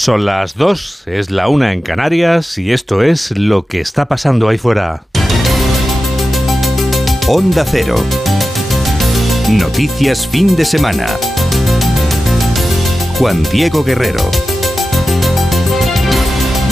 Son las dos, es la una en Canarias y esto es lo que está pasando ahí fuera. Onda Cero. Noticias fin de semana. Juan Diego Guerrero.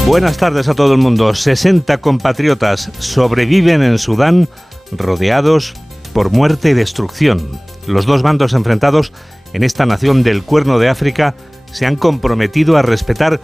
Buenas tardes a todo el mundo. 60 compatriotas sobreviven en Sudán rodeados por muerte y destrucción. Los dos bandos enfrentados en esta nación del Cuerno de África se han comprometido a respetar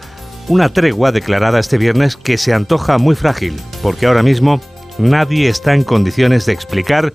una tregua declarada este viernes que se antoja muy frágil, porque ahora mismo nadie está en condiciones de explicar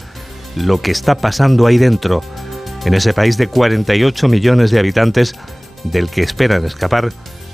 lo que está pasando ahí dentro, en ese país de 48 millones de habitantes del que esperan escapar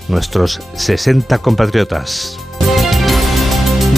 nuestros 60 compatriotas.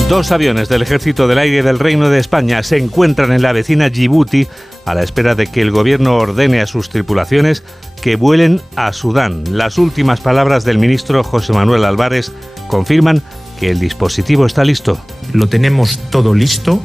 Dos aviones del Ejército del Aire del Reino de España se encuentran en la vecina Djibouti a la espera de que el gobierno ordene a sus tripulaciones que vuelen a Sudán. Las últimas palabras del ministro José Manuel Álvarez confirman que el dispositivo está listo. Lo tenemos todo listo.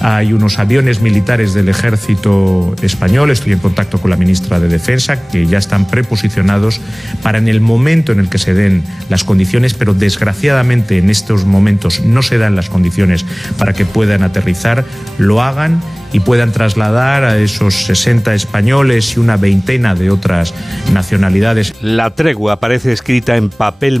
Hay unos aviones militares del ejército español, estoy en contacto con la ministra de Defensa, que ya están preposicionados para en el momento en el que se den las condiciones, pero desgraciadamente en estos momentos no se dan las condiciones para que puedan aterrizar, lo hagan y puedan trasladar a esos 60 españoles y una veintena de otras nacionalidades. La tregua aparece escrita en papel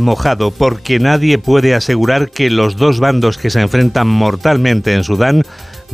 mojado porque nadie puede asegurar que los dos bandos que se enfrentan mortalmente en Sudán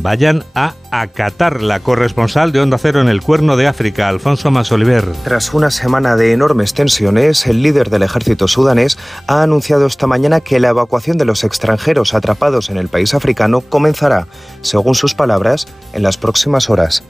vayan a acatar la corresponsal de Onda Cero en el Cuerno de África, Alfonso Masoliver. Tras una semana de enormes tensiones, el líder del ejército sudanés ha anunciado esta mañana que la evacuación de los extranjeros atrapados en el país africano comenzará, según sus palabras, en las próximas horas.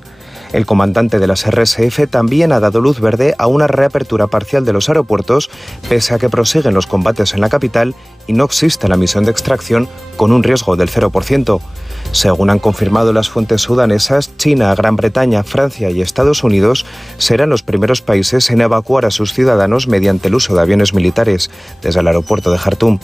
El comandante de las RSF también ha dado luz verde a una reapertura parcial de los aeropuertos, pese a que prosiguen los combates en la capital y no existe la misión de extracción con un riesgo del 0%. Según han confirmado las fuentes sudanesas, China, Gran Bretaña, Francia y Estados Unidos serán los primeros países en evacuar a sus ciudadanos mediante el uso de aviones militares desde el aeropuerto de Jartum.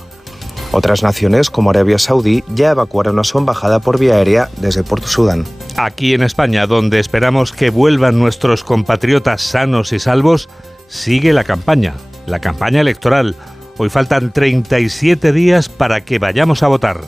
Otras naciones, como Arabia Saudí, ya evacuaron a su embajada por vía aérea desde Puerto Sudán. Aquí en España, donde esperamos que vuelvan nuestros compatriotas sanos y salvos, sigue la campaña, la campaña electoral. Hoy faltan 37 días para que vayamos a votar.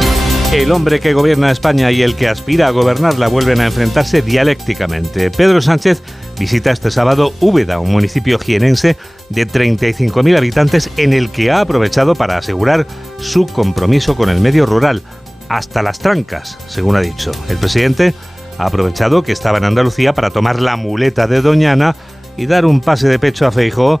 El hombre que gobierna España y el que aspira a gobernarla vuelven a enfrentarse dialécticamente. Pedro Sánchez visita este sábado Úbeda, un municipio jienense de 35.000 habitantes en el que ha aprovechado para asegurar su compromiso con el medio rural, hasta las trancas, según ha dicho. El presidente ha aprovechado que estaba en Andalucía para tomar la muleta de Doñana y dar un pase de pecho a Feijó,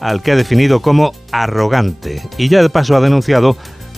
al que ha definido como arrogante. Y ya de paso ha denunciado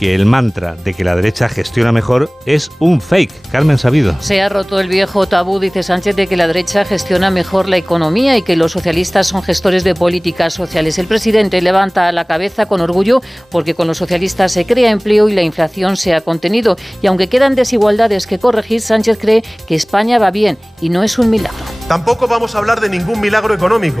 que el mantra de que la derecha gestiona mejor es un fake. Carmen Sabido. Se ha roto el viejo tabú, dice Sánchez, de que la derecha gestiona mejor la economía y que los socialistas son gestores de políticas sociales. El presidente levanta la cabeza con orgullo porque con los socialistas se crea empleo y la inflación se ha contenido. Y aunque quedan desigualdades que corregir, Sánchez cree que España va bien y no es un milagro. Tampoco vamos a hablar de ningún milagro económico.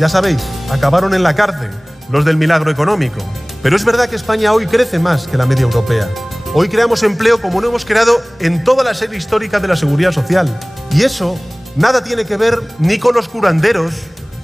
Ya sabéis, acabaron en la cárcel los del milagro económico. Pero es verdad que España hoy crece más que la media europea. Hoy creamos empleo como no hemos creado en toda la serie histórica de la seguridad social. Y eso nada tiene que ver ni con los curanderos,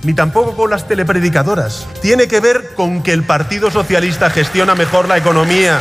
ni tampoco con las telepredicadoras. Tiene que ver con que el Partido Socialista gestiona mejor la economía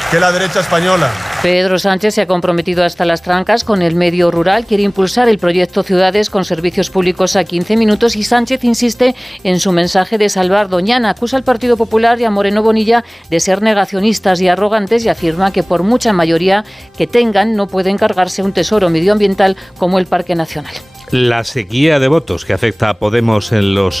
que la derecha española. Pedro Sánchez se ha comprometido hasta las trancas con el medio rural, quiere impulsar el proyecto Ciudades con servicios públicos a 15 minutos y Sánchez insiste en su mensaje de salvar Doñana. Acusa al Partido Popular y a Moreno Bonilla de ser negacionistas y arrogantes y afirma que por mucha mayoría que tengan no pueden cargarse un tesoro medioambiental como el Parque Nacional. La sequía de votos que afecta a Podemos en los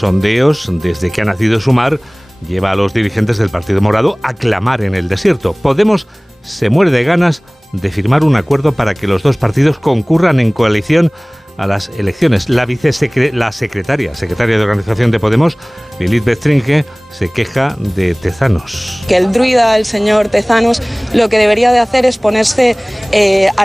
sondeos desde que ha nacido Sumar lleva a los dirigentes del Partido Morado a clamar en el desierto. Podemos se muere de ganas de firmar un acuerdo para que los dos partidos concurran en coalición a las elecciones. La vicesecretaria, la secretaria, secretaria de organización de Podemos, Lilith Bestringe, se queja de Tezanos. Que el druida, el señor Tezanos, lo que debería de hacer es ponerse eh, a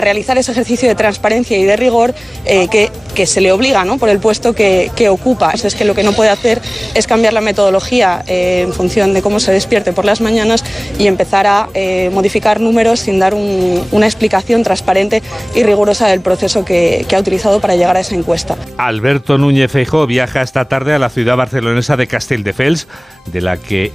realizar ese ejercicio de transparencia y de rigor eh, que, que, se le obliga ¿no? por el puesto que, que ocupa. Es que lo que no puede hacer es cambiar la metodología eh, en función de cómo se despierte por las mañanas y empezar a modificar números sin dar un, una explicación transparente y rigurosa del proceso que, que, ha utilizado para llegar a esa encuesta. Alberto Núñez Feijóo viaja esta tarde a la ciudad barcelonesa de Castelldefels, de la que,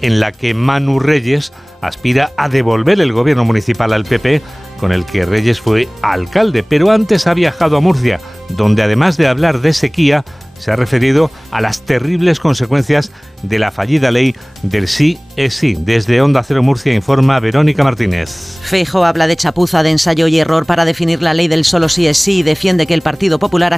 en la que Manu Reyes aspira a devolver el gobierno municipal al PP, con el que Reyes fue alcalde, pero antes ha viajado a Murcia, donde además de hablar de sequía, se ha referido a las terribles consecuencias de la fallida ley del sí es sí. Desde Onda Cero Murcia informa Verónica Martínez. Feijo habla de chapuza, de ensayo y error para definir la ley del solo sí es sí y defiende que el Partido Popular ha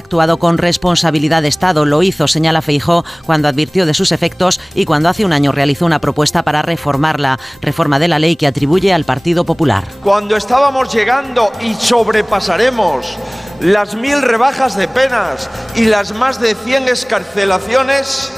actuado con responsabilidad de Estado. Lo hizo, señala Feijo, cuando advirtió de sus efectos y cuando hace un año realizó una propuesta para reformarla. Reforma de la ley que atribuye al Partido Popular. Cuando estábamos llegando y sobrepasaremos las mil rebajas de penas y las más de 100 escarcelaciones,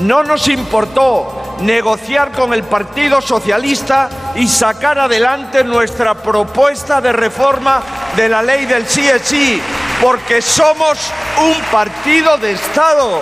no nos importó negociar con el Partido Socialista y sacar adelante nuestra propuesta de reforma de la ley del sí es sí, porque somos un partido de Estado.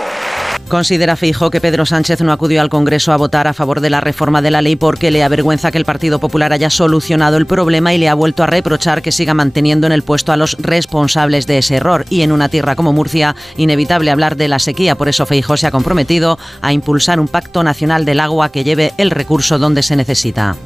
Considera Fijo que Pedro Sánchez no acudió al Congreso a votar a favor de la reforma de la ley porque le avergüenza que el Partido Popular haya solucionado el problema y le ha vuelto a reprochar que siga manteniendo en el puesto a los responsables de ese error. Y en una tierra como Murcia, inevitable hablar de la sequía. Por eso Feijo se ha comprometido a impulsar un pacto nacional del agua que lleve el recurso donde se necesita.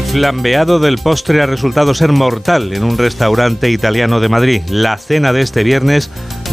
El flambeado del postre ha resultado ser mortal en un restaurante italiano de Madrid. La cena de este viernes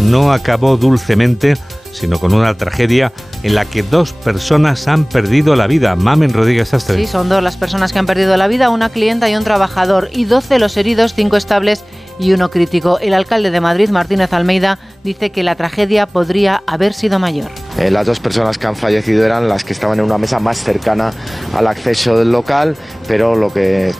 no acabó dulcemente, sino con una tragedia en la que dos personas han perdido la vida. Mamen Rodríguez Astre. Sí, son dos las personas que han perdido la vida, una clienta y un trabajador, y 12 los heridos, cinco estables y uno crítico. El alcalde de Madrid, Martínez Almeida, dice que la tragedia podría haber sido mayor. Eh, las dos personas que han fallecido eran las que estaban en una mesa más cercana al acceso del local, pero lo que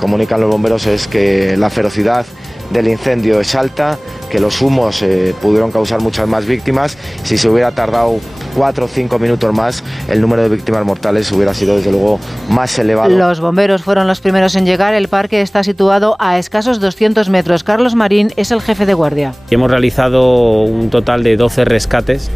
comunican los bomberos es que la ferocidad del incendio es alta, que los humos eh, pudieron causar muchas más víctimas. Si se hubiera tardado cuatro o cinco minutos más, el número de víctimas mortales hubiera sido desde luego más elevado. Los bomberos fueron los primeros en llegar. El parque está situado a escasos 200 metros. Carlos Marín es el jefe de guardia. Hemos realizado un total de 12 rescates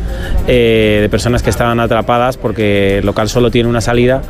eh, de personas que estaban atrapadas porque el local solo tiene una salida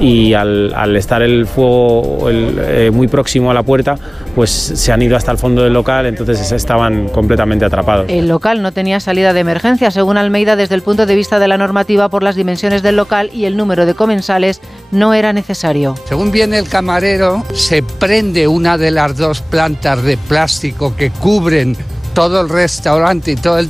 y al, al estar el fuego el, eh, muy próximo a la puerta, pues se han ido hasta el fondo del local, entonces estaban completamente atrapados. El local no tenía salida de emergencia, según Almeida, desde el punto de vista de la normativa por las dimensiones del local y el número de comensales no era necesario. Según viene el camarero, se prende una de las dos plantas de plástico que cubren todo el restaurante y todo el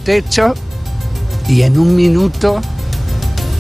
techo y en un minuto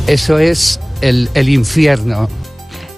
eso es el, el infierno.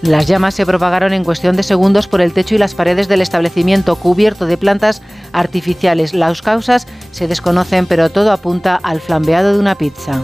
Las llamas se propagaron en cuestión de segundos por el techo y las paredes del establecimiento cubierto de plantas artificiales. Las causas se desconocen, pero todo apunta al flambeado de una pizza.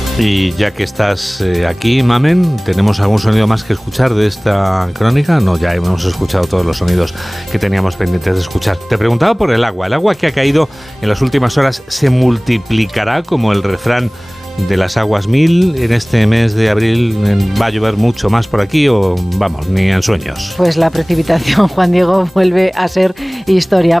Y ya que estás eh, aquí, Mamen, ¿tenemos algún sonido más que escuchar de esta crónica? No, ya hemos escuchado todos los sonidos que teníamos pendientes de escuchar. Te preguntaba por el agua. ¿El agua que ha caído en las últimas horas se multiplicará como el refrán de las aguas mil en este mes de abril va a llover mucho más por aquí o vamos, ni en sueños. Pues la precipitación, Juan Diego, vuelve a ser historia. A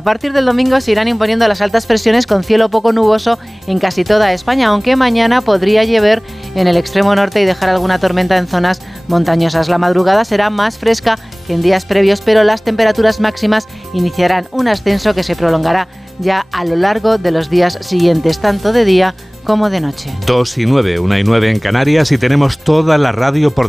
partir del domingo se irán imponiendo las altas presiones con cielo poco nuboso en casi toda España, aunque mañana podría llover en el extremo norte y dejar alguna tormenta en zonas montañosas. La madrugada será más fresca que en días previos, pero las temperaturas máximas iniciarán un ascenso que se prolongará ya a lo largo de los días siguientes, tanto de día de noche. 2 y 9, 1 y 9 en Canarias y tenemos toda la radio por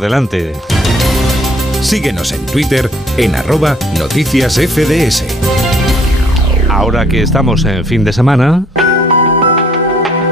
delante. Síguenos en Twitter en arroba noticias FDS. Ahora que estamos en fin de semana...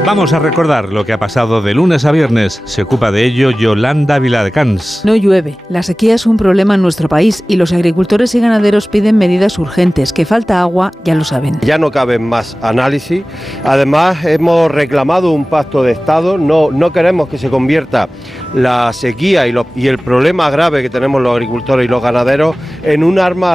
Vamos a recordar lo que ha pasado de lunes a viernes. Se ocupa de ello Yolanda Viladecans. No llueve. La sequía es un problema en nuestro país y los agricultores y ganaderos piden medidas urgentes. Que falta agua, ya lo saben. Ya no caben más análisis. Además, hemos reclamado un pacto de Estado. No, no queremos que se convierta la sequía y, lo, y el problema grave que tenemos los agricultores y los ganaderos en un arma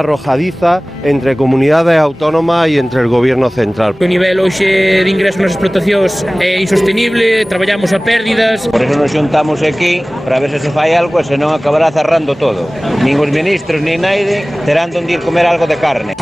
arrojadiza entre comunidades autónomas y entre el gobierno central. O nivel hoxe de ingreso nas explotacións é insostenible, traballamos a pérdidas. Por eso nos xuntamos aquí para ver se se fai algo e senón acabará cerrando todo. Nin os ministros nin naide terán donde ir comer algo de carne.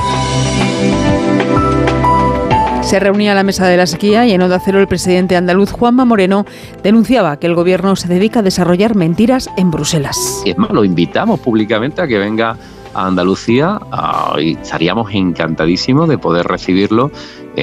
Se reunía a la mesa de la sequía y en Onda Cero el presidente andaluz Juanma Moreno denunciaba que el gobierno se dedica a desarrollar mentiras en Bruselas. Y es más, lo invitamos públicamente a que venga a Andalucía ah, y estaríamos encantadísimos de poder recibirlo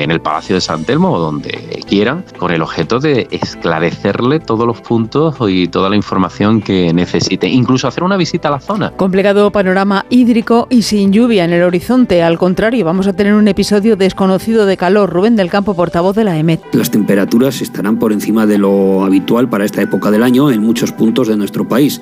en el Palacio de San Telmo o donde quieran, con el objeto de esclarecerle todos los puntos y toda la información que necesite, incluso hacer una visita a la zona. Complicado panorama hídrico y sin lluvia en el horizonte. Al contrario, vamos a tener un episodio desconocido de calor. Rubén del Campo, portavoz de la EMET. Las temperaturas estarán por encima de lo habitual para esta época del año en muchos puntos de nuestro país.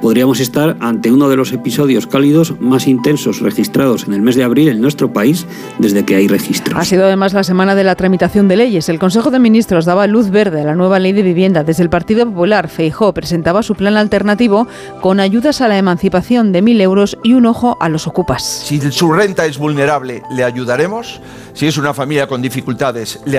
Podríamos estar ante uno de los episodios cálidos más intensos registrados en el mes de abril en nuestro país desde que hay registros. Ha sido además la semana de la tramitación de leyes. El Consejo de Ministros daba luz verde a la nueva ley de vivienda. Desde el Partido Popular, Feijó presentaba su plan alternativo con ayudas a la emancipación de 1.000 euros y un ojo a los ocupas. Si su renta es vulnerable, le ayudaremos. Si es una familia con dificultades, le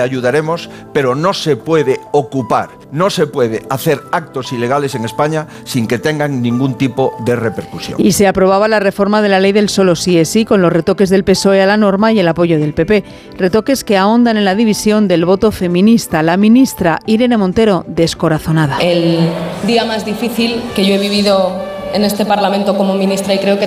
ayudaremos. Pero no se puede ocupar, no se puede hacer actos ilegales en España sin que tengan ningún tipo de repercusión. Y se aprobaba la reforma de la ley del solo sí es sí con los retoques del PSOE a la norma y el apoyo del PP. Retoques que ahondan en la división del voto feminista. La ministra Irene Montero descorazonada. El día más difícil que yo he vivido en este Parlamento como ministra y creo que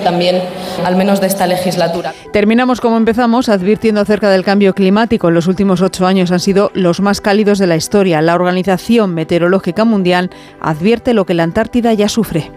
también, al menos de esta legislatura. Terminamos como empezamos, advirtiendo acerca del cambio climático. Los últimos ocho años han sido los más cálidos de la historia. La Organización Meteorológica Mundial advierte lo que la Antártida ya sufre.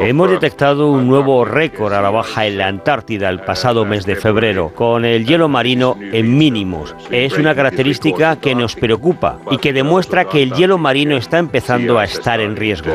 Hemos detectado un nuevo récord a la baja en la Antártida el pasado mes de febrero, con el hielo marino en mínimos. Es una característica que nos preocupa y que demuestra que el hielo marino está empezando a estar en riesgo.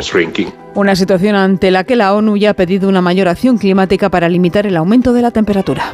Una situación ante la que la ONU ya ha pedido una mayor acción climática para limitar el aumento de la temperatura.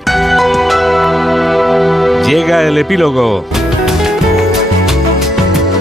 Llega el epílogo.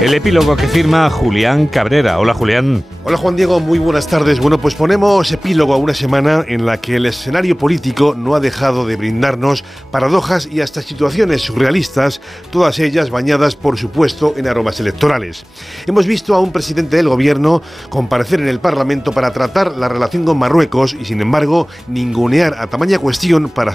El epílogo que firma Julián Cabrera. Hola Julián. Hola Juan Diego, muy buenas tardes. Bueno, pues ponemos epílogo a una semana en la que el escenario político no ha dejado de brindarnos paradojas y hasta situaciones surrealistas, todas ellas bañadas, por supuesto, en aromas electorales. Hemos visto a un presidente del gobierno comparecer en el Parlamento para tratar la relación con Marruecos y, sin embargo, ningunear a tamaña cuestión para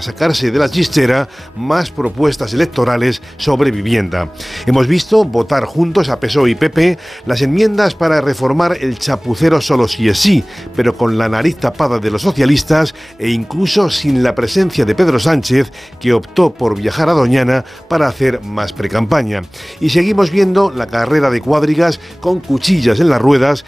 sacarse de la chistera más propuestas electorales sobre vivienda. Hemos visto votar juntos a PSOE y PP las enmiendas para reformar el chapucero solo si es sí, pero con la nariz tapada de los socialistas e incluso sin la presencia de Pedro Sánchez, que optó por viajar a Doñana para hacer más precampaña. Y seguimos viendo la carrera de cuadrigas con cuchillas en las ruedas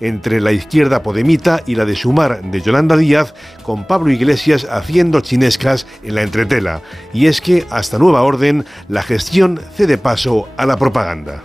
entre la izquierda podemita y la de Sumar de Yolanda Díaz, con Pablo Iglesias haciendo chinescas en la entretela. Y es que, hasta nueva orden, la gestión cede paso a la propaganda.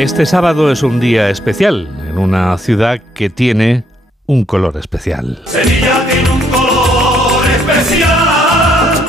Este sábado es un día especial en una ciudad que tiene un color especial. Sevilla tiene un color especial.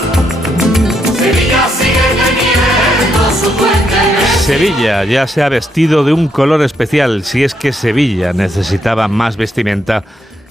Sevilla sigue teniendo su duende. Sevilla ya se ha vestido de un color especial, si es que Sevilla necesitaba más vestimenta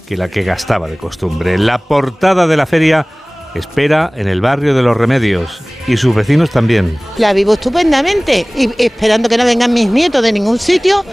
que la que gastaba de costumbre. La portada de la feria espera en el barrio de los Remedios y sus vecinos también. La vivo estupendamente y esperando que no vengan mis nietos de ningún sitio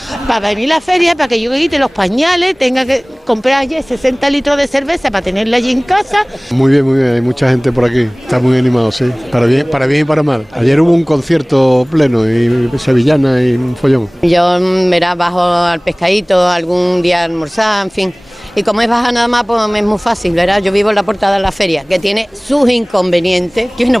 para venir a la feria, para que yo quite los pañales, tenga que comprar allí 60 litros de cerveza para tenerla allí en casa. Muy bien, muy bien, hay mucha gente por aquí, está muy animado, sí, para bien, para bien y para mal. Ayer hubo un concierto pleno y sevillana y un follón. Yo, verás, bajo al pescadito, algún día almorzar, en fin. Y como es baja nada más, pues es muy fácil, ¿verdad? Yo vivo en la portada de la feria, que tiene sus inconvenientes, que no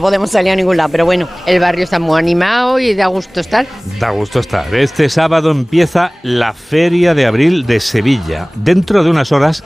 podemos salir a ningún lado, pero bueno. El barrio está muy animado y da gusto estar. Da gusto estar. Este sábado empieza la Feria de Abril de Sevilla. Dentro de unas horas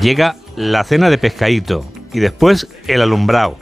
llega la cena de pescadito y después el alumbrado.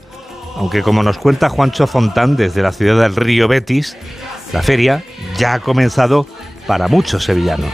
Aunque como nos cuenta Juancho Fontán desde la ciudad del Río Betis, la feria ya ha comenzado para muchos sevillanos.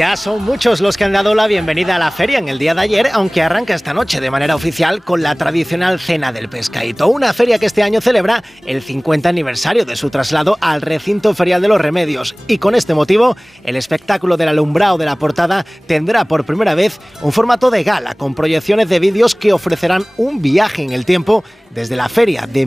Ya son muchos los que han dado la bienvenida a la feria en el día de ayer, aunque arranca esta noche de manera oficial con la tradicional Cena del Pescadito, una feria que este año celebra el 50 aniversario de su traslado al recinto ferial de los remedios. Y con este motivo, el espectáculo del alumbrado de la portada tendrá por primera vez un formato de gala con proyecciones de vídeos que ofrecerán un viaje en el tiempo desde la feria de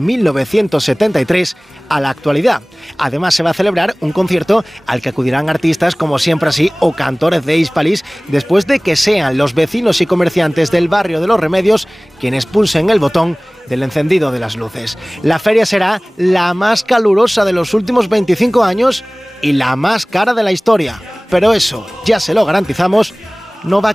1973 a la actualidad. Además se va a celebrar un concierto al que acudirán artistas como siempre así o cantores de Hispalis después de que sean los vecinos y comerciantes del barrio de los Remedios quienes pulsen el botón del encendido de las luces. La feria será la más calurosa de los últimos 25 años y la más cara de la historia. Pero eso, ya se lo garantizamos, no va a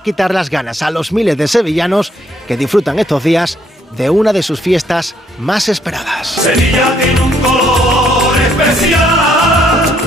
quitar las ganas a los miles de sevillanos que disfrutan estos días de una de sus fiestas más esperadas. Sevilla tiene un color especial.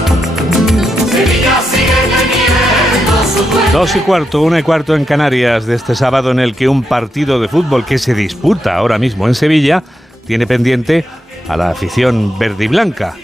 Sevilla sigue teniendo su dueño. Dos y cuarto, una y cuarto en Canarias de este sábado en el que un partido de fútbol que se disputa ahora mismo en Sevilla tiene pendiente a la afición verde y blanca,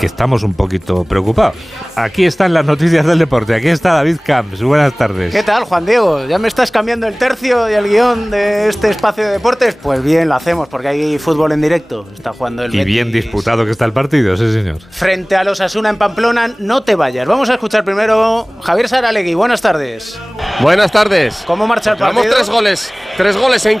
que estamos un poquito preocupados. Aquí están las noticias del deporte, aquí está David Camps, buenas tardes. ¿Qué tal, Juan Diego? ¿Ya me estás cambiando el tercio y el guion de este espacio de deportes? Pues bien, lo hacemos porque hay fútbol en directo. Está jugando el Y Betis bien disputado que está el partido, sí señor. frente a los Asuna en Pamplona. No te vayas. Vamos a escuchar primero Javier Saralegui. Buenas tardes. Buenas tardes. ¿Cómo marcha el Llevamos partido? tres goles. Tres goles en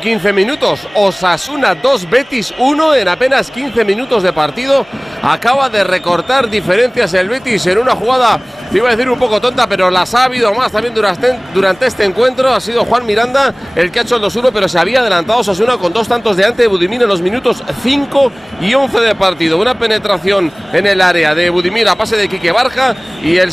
15 minutos. Osasuna 2, Betis 1 en apenas 15 minutos de partido. Acaba de recortar diferencias el Betis en una jugada, te iba a decir un poco tonta, pero las ha habido más también durante, este encuentro. Ha sido Juan Miranda el que ha hecho el 2-1, pero se había adelantado Osasuna con dos tantos de ante Budimir en los minutos 5 y 11 de partido. Una penetración en el área de Budimir a pase de Quique Barja y el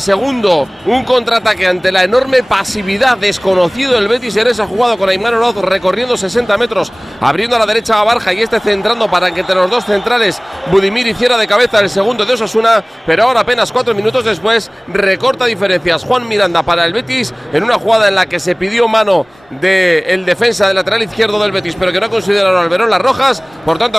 segundo, un contraataque ante la enorme pasividad desconocido del Betis en esa jugada con Aymar Oroz recorriendo 60 metros, abriendo a la derecha a Barja y este centrando para que entre los dos centrales Budimir hiciera de cabeza el segundo de Osasuna, pero ahora apenas cuatro minutos después recorta diferencias Juan Miranda para el Betis en una jugada en la que se pidió mano del defensa del lateral izquierdo del Betis, pero que no consideraron Alberón las rojas, por tanto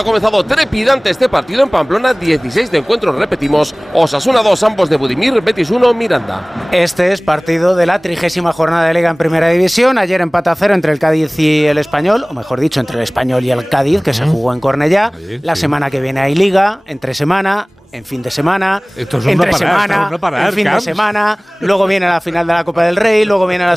ha comenzado trepidante este partido en Pamplona, 16 de encuentros, repetimos, Osasuna 2, ambos de Budimir, Betis 1, Miranda. Este es partido de la trigésima jornada de Liga en Primera División. Ayer empate a cero entre el Cádiz y el Español, o mejor dicho, entre el Español y el Cádiz, que se jugó en Cornellá. La semana que viene hay Liga, entre semana, en fin de semana, Esto es un entre no parar, semana, esto es un no parar, en fin Camps. de semana. Luego viene la final de la Copa del Rey, luego viene la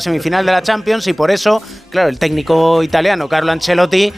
semifinal de la Champions y por eso, claro, el técnico italiano Carlo Ancelotti,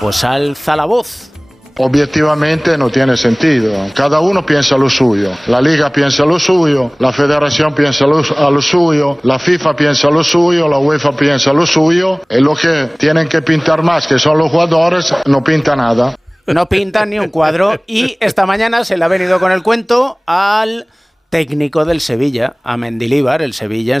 pues alza la voz. Objetivamente no tiene sentido. Cada uno piensa lo suyo. La Liga piensa lo suyo, la Federación piensa lo, a lo suyo, la FIFA piensa lo suyo, la UEFA piensa lo suyo. Y lo que tienen que pintar más, que son los jugadores, no pinta nada. No pintan ni un cuadro. Y esta mañana se le ha venido con el cuento al técnico del Sevilla, a Mendilíbar, el Sevilla en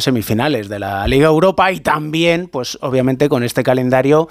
semifinales de la Liga Europa y también, pues obviamente con este calendario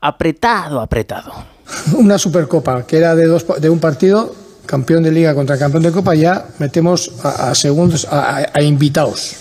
apretado, apretado. Una Supercopa que era de, dos, de un partido, campeón de liga contra campeón de copa, ya metemos a, a segundos, a, a- a invitados.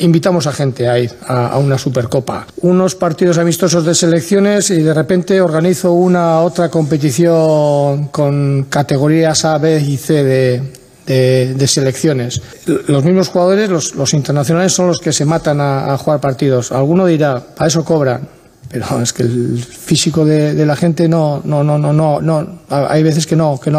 Invitamos a gente a ir a, a una Supercopa. Unos partidos amistosos de selecciones y de repente organizo una otra competición con categorías A, B y C de, de, selecciones. Los mismos jugadores, los, los internacionales, son los que se matan a, a jugar partidos. Alguno dirá, para eso cobran. Pero es que el físico de, de la gente no, no, no, no, no, no, hay veces que no, que no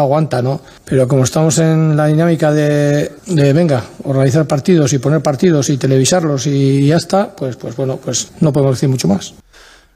aguanta, ¿no? Pero como estamos en la dinámica de, de venga, organizar partidos y poner partidos y televisarlos y ya está, pues, pues bueno, pues no podemos decir mucho más.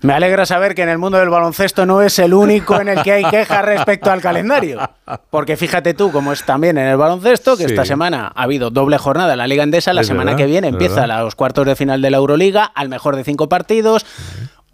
Me alegra saber que en el mundo del baloncesto no es el único en el que hay quejas respecto al calendario. Porque fíjate tú cómo es también en el baloncesto, que Sí. esta semana ha habido doble jornada en la Liga Endesa, la Es semana verdad, que viene empieza verdad. los cuartos de final de la Euroliga, al mejor de cinco partidos.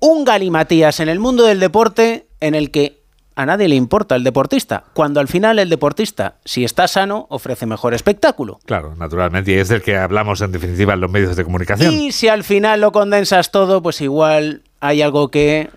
Un galimatías en el mundo del deporte en el que a nadie le importa el deportista, cuando al final el deportista, si está sano, ofrece mejor espectáculo. Claro, naturalmente, y es del que hablamos en definitiva en los medios de comunicación. Y si al final lo condensas todo, pues igual hay algo que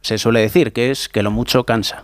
se suele decir, que es que lo mucho cansa.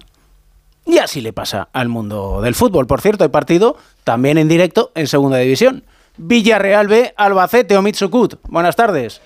Y así le pasa al mundo del fútbol. Por cierto, hay partido también en directo en Segunda División. Villarreal B, Albacete o Mitsukut. Buenas tardes.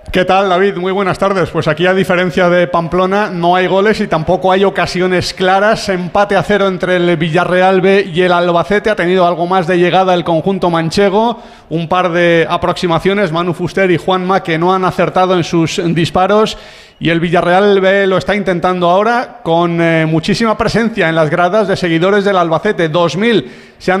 ¿Qué tal, David? Muy buenas tardes. Pues aquí, a diferencia de Pamplona, no hay goles y tampoco hay ocasiones claras. Empate a cero entre el Villarreal B y el Albacete. Ha tenido algo más de llegada el conjunto manchego. Un par de aproximaciones, Manu Fuster y Juanma, que no han acertado en sus disparos. Y el Villarreal B lo está intentando ahora con eh, muchísima presencia en las gradas de seguidores del Albacete. 2.000 se han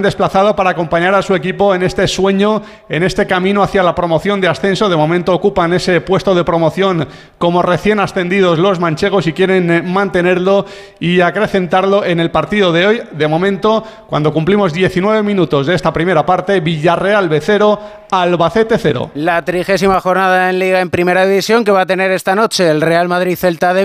desplazado para acompañar a su equipo en este sueño, en este camino hacia la promoción de ascenso. De momento ocupan ese puesto de promoción como recién ascendidos los manchegos y quieren eh, mantenerlo y acrecentarlo en el partido de hoy. De momento, cuando cumplimos 19 minutos de esta primera parte, Villarreal B0, Albacete 0. La trigésima jornada en Liga en Primera División que va a tener esta noche el Real Madrid Celta de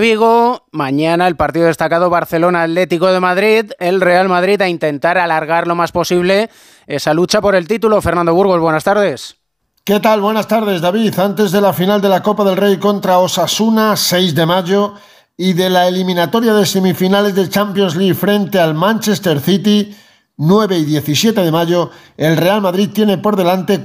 Vigo. Mañana el partido destacado Barcelona Atlético de Madrid. El Real Madrid a intentar alargar lo más posible esa lucha por el título. Fernando Burgos, buenas tardes. ¿Qué tal? Buenas tardes, David. Antes de la final de la Copa del Rey contra Osasuna, 6 de mayo, y de la eliminatoria de semifinales de Champions League frente al Manchester City, 9 y 17 de mayo, el Real Madrid tiene por delante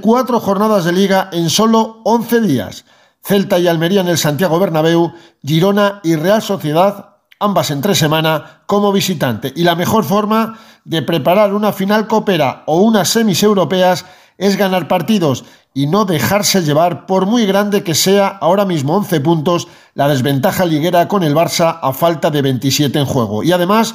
cuatro jornadas de liga en solo 11 días. Celta y Almería en el Santiago Bernabéu, Girona y Real Sociedad, ambas en tres semanas, como visitante. Y la mejor forma de preparar una final copera o unas semis europeas es ganar partidos y no dejarse llevar, por muy grande que sea ahora mismo 11 puntos, la desventaja liguera con el Barça a falta de 27 en juego. Y además,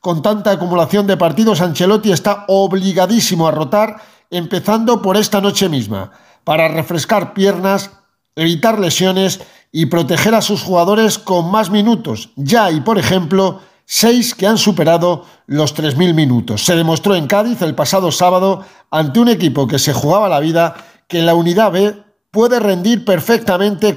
con tanta acumulación de partidos, Ancelotti está obligadísimo a rotar, empezando por esta noche misma, para refrescar piernas evitar lesiones y proteger a sus jugadores con más minutos. Ya hay, por ejemplo, seis que han superado los 3.000 minutos. Se demostró en Cádiz el pasado sábado ante un equipo que se jugaba la vida que la unidad B puede rendir perfectamente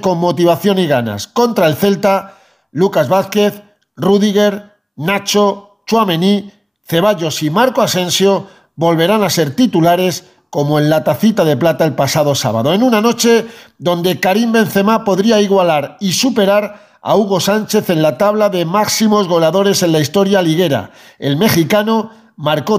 con motivación y ganas. Contra el Celta, Lucas Vázquez, Rudiger, Nacho, Chuamení, Ceballos y Marco Asensio volverán a ser titulares como en la tacita de plata el pasado sábado, en una noche donde Karim Benzema podría igualar y superar a Hugo Sánchez en la tabla de máximos goleadores en la historia liguera. El mexicano marcó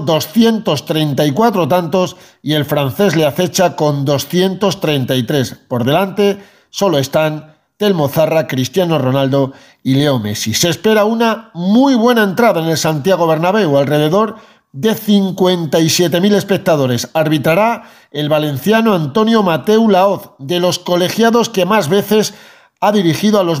234 tantos y el francés le acecha con 233. Por delante solo están Telmo Zarra, Cristiano Ronaldo y Leo Messi. Se espera una muy buena entrada en el Santiago Bernabéu, alrededor de 57.000 espectadores. Arbitrará el valenciano Antonio Mateu Laoz, de los colegiados que más veces ha dirigido a los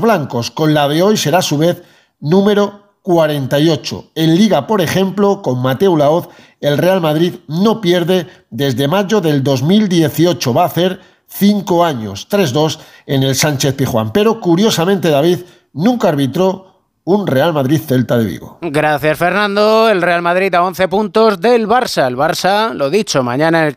blancos. Con la de hoy será a su vez número 48. En Liga, por ejemplo, con Mateu Laoz, el Real Madrid no pierde desde mayo del 2018. Va a hacer cinco años, 3-2 en el Sánchez Pijuán. Pero curiosamente, David nunca arbitró un Real Madrid Celta de Vigo. Gracias Fernando. El Real Madrid a 11 puntos del Barça. El Barça, lo dicho, mañana el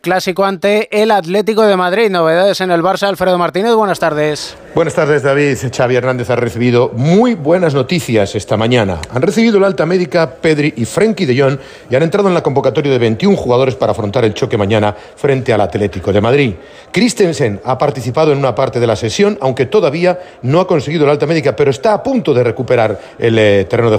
clásico ante el Atlético de Madrid. Novedades en el Barça. Alfredo Martínez, buenas tardes. Buenas tardes David. Xavi Hernández ha recibido muy buenas noticias esta mañana. Han recibido la alta médica Pedri y Frenkie de Jong y han entrado en la convocatoria de 21 jugadores para afrontar el choque mañana frente al Atlético de Madrid. Christensen ha participado en una parte de la sesión, aunque todavía no ha conseguido la alta médica, pero está a punto de recuperar el eh, terreno de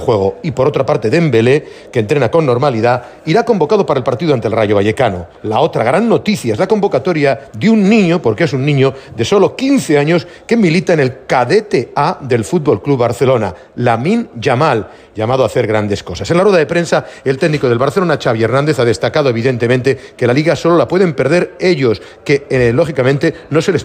juego. Y por otra parte, Dembélé, que entrena con normalidad, irá convocado para el partido ante el Rayo Vallecano. La otra gran noticia es la convocatoria de un niño, porque es un niño de solo 15 años, que milita en el cadete A del Fútbol Club Barcelona, Lamin Yamal, llamado a hacer grandes cosas. En la rueda de prensa, el técnico del Barcelona, Xavi Hernández, ha destacado evidentemente que la liga solo la pueden perder ellos, que eh, lógicamente no se les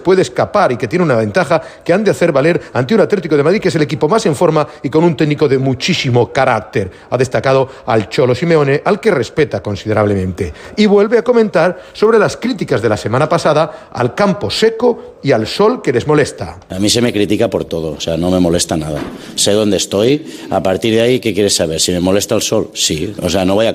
puede escapar y que tiene una ventaja que han de hacer valer ante un Atlético de Madrid que es el equipo más en forma y con un técnico de muchísimo carácter. Ha destacado al Cholo Simeone, al que respeta considerablemente. Y vuelve a comentar sobre las críticas de la semana pasada al campo seco y al sol que les molesta. A mí se me critica por todo, o sea, no me molesta nada. Sé dónde estoy, a partir de ahí, ¿qué quieres saber? Si me molesta el sol, sí, o sea, no voy a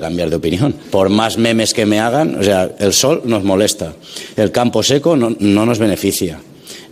cambiar de opinión. Por más memes que me hagan, o sea, el sol nos molesta, el campo seco no, no nos beneficia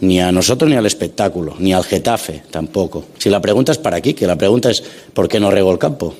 ni a nosotros ni al espectáculo, ni al Getafe tampoco. Si la pregunta es para aquí, que la pregunta es ¿por qué no rego el campo?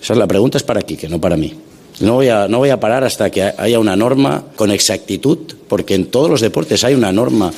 Esa es la pregunta es para aquí, que no para mí. No voy, a, no voy a parar hasta que haya una norma con exactitud, porque en todos los deportes hay una norma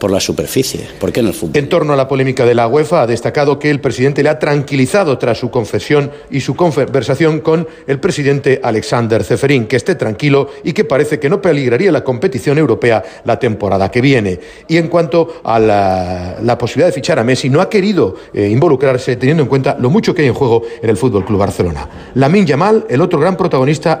por la superficie. ¿Por qué en el fútbol? En torno a la polémica de la UEFA, ha destacado que el presidente le ha tranquilizado tras su confesión y su conversación con el presidente Alexander Zeferin, que esté tranquilo y que parece que no peligraría la competición europea la temporada que viene. Y en cuanto a la, la posibilidad de fichar a Messi, no ha querido eh, involucrarse teniendo en cuenta lo mucho que hay en juego en el Fútbol Club Barcelona. Lamin Yamal, el otro gran protagonista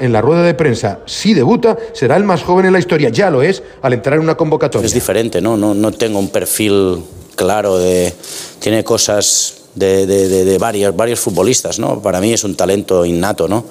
en la rueda de prensa, si debuta, será el más joven en la historia. Ya lo es al entrar en una convocatoria. Es diferente, ¿no? No, no tengo un perfil claro de... Tiene cosas de, varios, varios futbolistas, ¿no? Para mí es un talento innato, ¿no?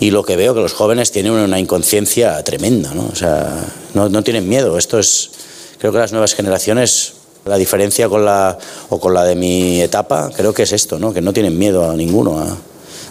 Y lo que veo que los jóvenes tienen una inconsciencia tremenda, ¿no? O sea, no, no tienen miedo. Esto es... Creo que las nuevas generaciones la diferencia con la, o con la de mi etapa creo que es esto, ¿no? que no tienen miedo a ninguno.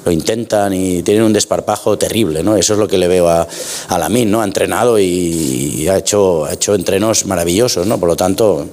Lo intentan y tienen un desparpajo terrible, ¿no? Eso es lo que le veo a, a Lamin, ¿no? Ha entrenado y, y ha, hecho, ha hecho entrenos maravillosos, ¿no? Por lo tanto,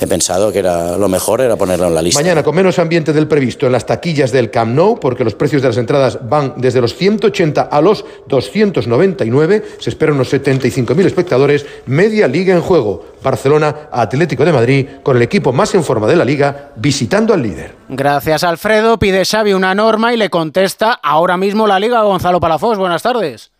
he pensado que era lo mejor era ponerlo en la lista. Mañana con menos ambiente del previsto en las taquillas del Camp Nou, porque los precios de las entradas van desde los 180 a los 299, se esperan unos 75.000 espectadores, media liga en juego. Barcelona, Atlético de Madrid, con el equipo más en forma de la liga, visitando al líder. Gracias, Alfredo. Pide Xavi una norma y le contesta ahora mismo la liga Gonzalo Palafós. Buenas tardes.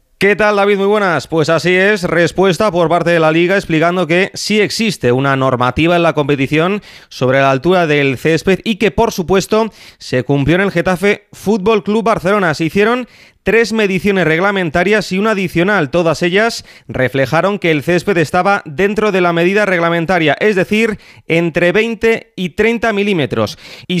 ¿Qué tal David? Muy buenas. Pues así es, respuesta por parte de la liga explicando que sí existe una normativa en la competición sobre la altura del césped y que por supuesto se cumplió en el Getafe Fútbol Club Barcelona. Se hicieron tres mediciones reglamentarias y una adicional. Todas ellas reflejaron que el césped estaba dentro de la medida reglamentaria, es decir, entre 20 y 30 milímetros. Y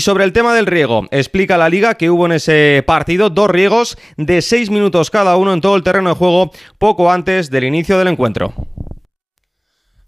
sobre el tema del riego, explica la liga que hubo en ese partido dos riegos de 6 minutos cada uno en todo el terreno de juego poco antes del inicio del encuentro.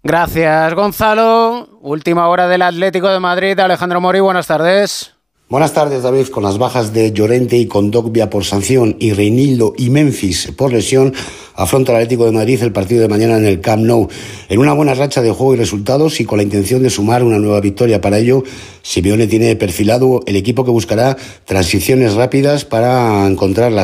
Gracias, Gonzalo. Última hora del Atlético de Madrid. Alejandro Mori, buenas tardes. Buenas tardes, David. Con las bajas de Llorente y Condogbia por sanción y Reinildo y Memphis por lesión, afronta el Atlético de Madrid el partido de mañana en el Camp Nou. En una buena racha de juego y resultados y con la intención de sumar una nueva victoria. Para ello, Simeone tiene perfilado el equipo que buscará transiciones rápidas para encontrar la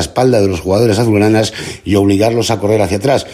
espalda de los jugadores azulgranas y obligarlos a correr hacia atrás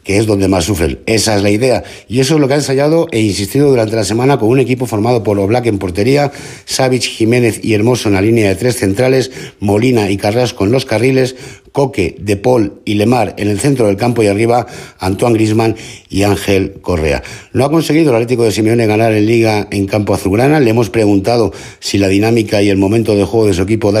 que es donde más sufren. Esa es la idea. Y eso es lo que ha ensayado e insistido durante la semana con un equipo formado por Oblak en portería, Savic, Jiménez y Hermoso en la línea de tres centrales, Molina y Carrasco en los carriles, Coque, De Paul y Lemar en el centro del campo y arriba Antoine Grisman y Ángel Correa. No ha conseguido el Atlético de Simeone ganar en Liga en campo azulgrana. Le hemos preguntado si la dinámica y el momento de juego de su equipo da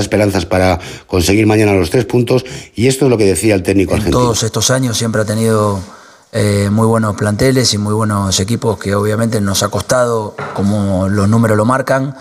esperanzas para conseguir mañana los tres puntos y esto es lo que decía el técnico argentino. Todos estos años siempre ha tenido eh, muy buenos planteles y muy buenos equipos que obviamente nos ha costado, como los números lo marcan,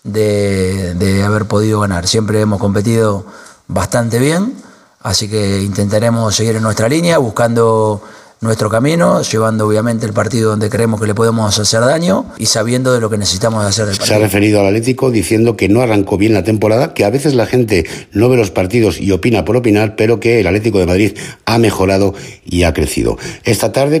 de, de haber podido ganar. Siempre hemos competido bastante bien, así que intentaremos seguir en nuestra línea, buscando nuestro camino, llevando obviamente el partido donde creemos que le podemos hacer daño y sabiendo de lo que necesitamos hacer del partido. Se ha referido al Atlético diciendo que no arrancó bien la temporada, que a veces la gente no ve los partidos y opina por opinar, pero que el Atlético de Madrid ha mejorado y ha crecido. Esta tarde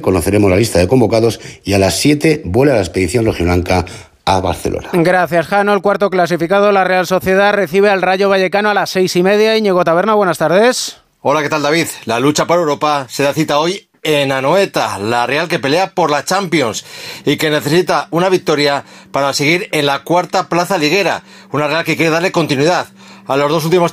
conoceremos la lista de convocados y a las 7 vuela la expedición rojiblanca a Barcelona. Gracias, Jano. El cuarto clasificado, la Real Sociedad, recibe al Rayo Vallecano a las seis y media. Íñigo Taberna, buenas tardes. Hola, ¿qué tal David? La lucha por Europa se da cita hoy en Anoeta, la Real que pelea por la Champions y que necesita una victoria para seguir en la cuarta plaza liguera. Una Real que quiere darle continuidad a los dos últimos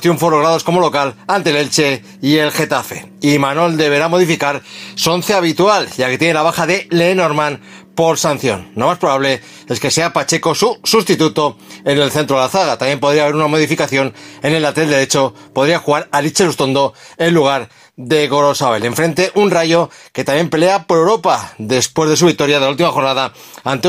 triunfos logrados como local ante el Elche y el Getafe. Y Manol deberá modificar su once habitual, ya que tiene la baja de Lenormand por sanción. Lo más probable es que sea Pacheco su sustituto en el centro de la zaga. También podría haber una modificación en el lateral derecho. Podría jugar a Ustondo en lugar Gorosabel. Enfrente un rayo que también pelea por Europa después de su victoria de la última jornada ante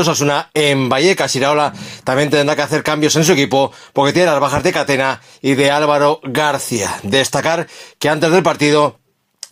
Osasuna en Vallecas. Iraola también tendrá que hacer cambios en su equipo porque tiene las bajas de Catena y de Álvaro García. Destacar que antes del partido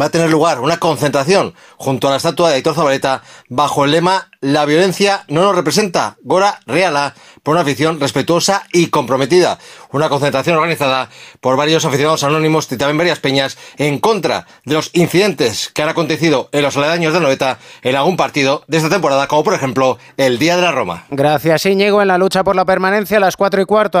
va a tener lugar una concentración junto a la estatua de Héctor Zabaleta bajo el lema La violencia no nos representa, Gora Reala, por una afición respetuosa y comprometida. Una concentración organizada por varios aficionados anónimos y también varias peñas en contra de los incidentes que han acontecido en los aledaños de Noeta en algún partido de esta temporada, como por ejemplo el Día de la Roma. Gracias, Íñigo. En la lucha por la permanencia, a las cuatro y cuarto,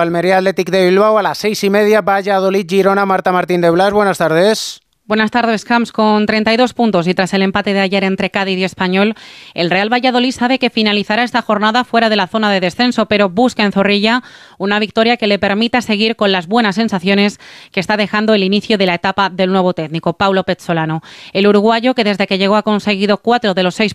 Almería Athletic de Bilbao, a las seis y media, Valladolid, Girona, Marta Martín de Blas. Buenas tardes. Buenas tardes, Camps. Con 32 puntos y tras el empate de ayer entre Cádiz y Español, el Real Valladolid sabe que finalizará esta jornada fuera de la zona de descenso, pero busca en Zorrilla una victoria que le permita seguir con las buenas sensaciones que está dejando el inicio de la etapa del nuevo técnico, Paulo Pezzolano. El uruguayo, que desde que llegó ha conseguido cuatro de los seis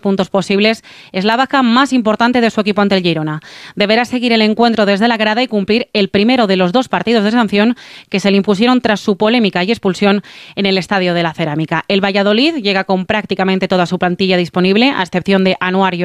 puntos posibles, es la vaca más importante de su equipo ante el Girona. Deberá seguir el encuentro desde la grada y cumplir el primero de los dos partidos de sanción que se le impusieron tras su polémica y expulsión en el estadio de la Cerámica. El Valladolid llega con prácticamente toda su plantilla disponible, a excepción de Anuar y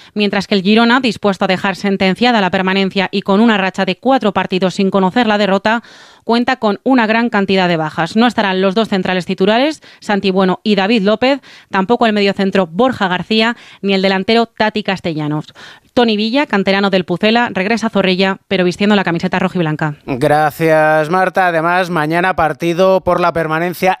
mientras que el Girona, dispuesto a dejar sentenciada la permanencia y con una racha de cuatro partidos sin conocer la derrota, cuenta con una gran cantidad de bajas. No estarán los dos centrales titulares, Santi Bueno y David López, tampoco el mediocentro Borja García, ni el delantero Tati Castellanos. Tony Villa, canterano del Pucela, regresa a Zorrilla, pero vistiendo la camiseta roja y blanca. Gracias, Marta. Además, mañana partido por la permanencia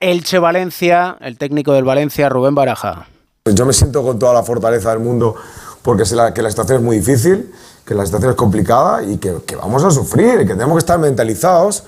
Elche-Valencia, el técnico del Valencia, Rubén Baraja. Yo me siento con toda la fortaleza del mundo porque sé la, que la situación es muy difícil, que la situación es complicada y que, que vamos a sufrir, y que tenemos que estar mentalizados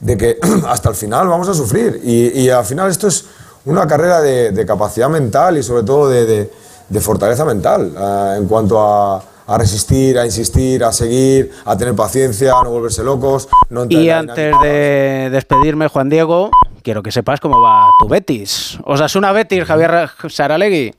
de que hasta el final vamos a sufrir. Y, y al final esto es una carrera de, de capacidad mental y sobre todo de, de, de fortaleza mental eh, en cuanto a, a, resistir, a insistir, a seguir, a tener paciencia, a no volverse locos. No y antes de despedirme, Juan Diego, quiero que sepas cómo va tu Betis. Osasuna Betis, Javier Saralegui.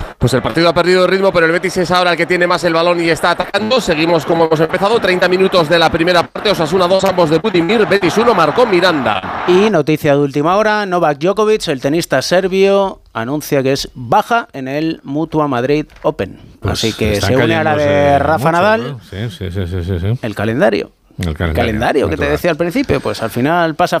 Pues el partido ha perdido ritmo, pero el Betis es ahora el que tiene más el balón y está atacando. Seguimos como hemos empezado, 30 minutos de la primera parte, Osasuna 2, ambos de Budimir, Betis 1, marcó Miranda. Y noticia de última hora, Novak Djokovic, el tenista serbio, anuncia que es baja en el Mutua Madrid Open. Pues Así que se une a la de Rafa mucho, Nadal. ¿no? Sí, sí, sí, sí, sí, sí. El calendario. El El calendario, calendario que te decía al principio, pues al final pasa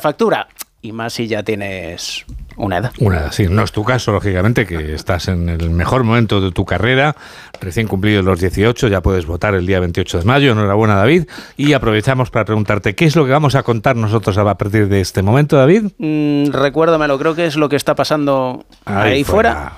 factura. Y más si ya tienes una edad. Una, sí, no es tu caso, lógicamente, que estás en el mejor momento de tu carrera, recién cumplido los 18, ya puedes votar el día 28 de mayo. Enhorabuena, David. Y aprovechamos para preguntarte, ¿qué es lo que vamos a contar nosotros a partir de este momento, David? Mm, recuérdamelo, creo que es lo que está pasando ahí, Ahí fuera.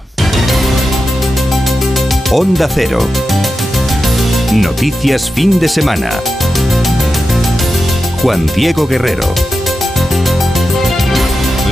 Onda Cero. Noticias fin de semana. Juan Diego Guerrero.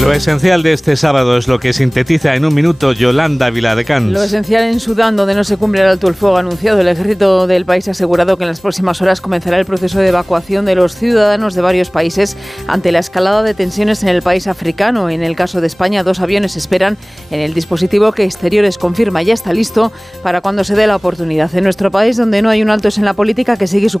Lo esencial de este sábado es lo que sintetiza en un minuto Yolanda Viladecans. Lo esencial en Sudán, donde no se cumple el alto el fuego anunciado, el ejército del país ha asegurado que en las próximas horas comenzará el proceso de evacuación de los ciudadanos de varios países ante la escalada de tensiones en el país africano. En el caso de España, dos aviones esperan en el dispositivo que Exteriores confirma ya está listo para cuando se dé la oportunidad. En nuestro país, donde no hay un alto es en la política que sigue su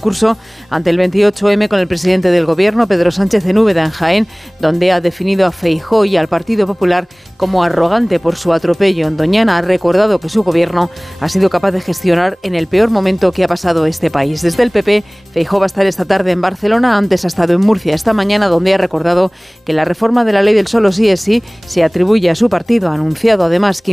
curso ante el 28M con el presidente del gobierno, Pedro Sánchez en Úbeda, en Jaén, donde ha definido a Feijóo y al Partido Popular como arrogante por su atropello. Doñana ha recordado que su gobierno ha sido capaz de gestionar en el peor momento que ha pasado este país. Desde el PP, Feijóo va a estar esta tarde en Barcelona, antes ha estado en Murcia esta mañana, donde ha recordado que la reforma de la ley del solo sí es sí se atribuye a su partido. Ha anunciado además que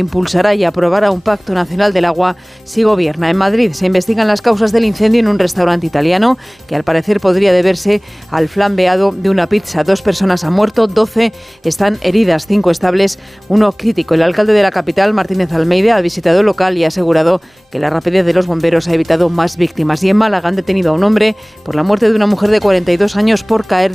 impulsará y aprobará un pacto nacional del agua si gobierna. En Madrid se investigan las causas del incendio en un restaurante italiano que al parecer podría deberse al flambeado de una pizza. Dos personas han muerto, 12 están heridas, cinco estables, uno crítico. El alcalde de la capital, Martínez Almeida, ha visitado el local y ha asegurado que la rapidez de los bomberos ha evitado más víctimas. Y en Málaga han detenido a un hombre por la muerte de una mujer de 42 años por caer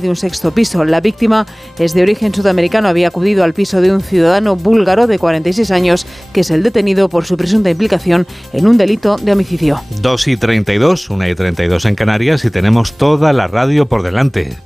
de un sexto piso. La víctima es de origen sudamericano, había acudido al piso de un ciudadano búlgaro de 46 años, que es el detenido por su presunta implicación en un delito de homicidio. 2 y 32, 1 y 32 en Canarias y tenemos toda la radio por delante.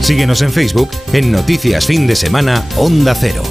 Síguenos en Facebook en Noticias Fin de Semana Onda Cero.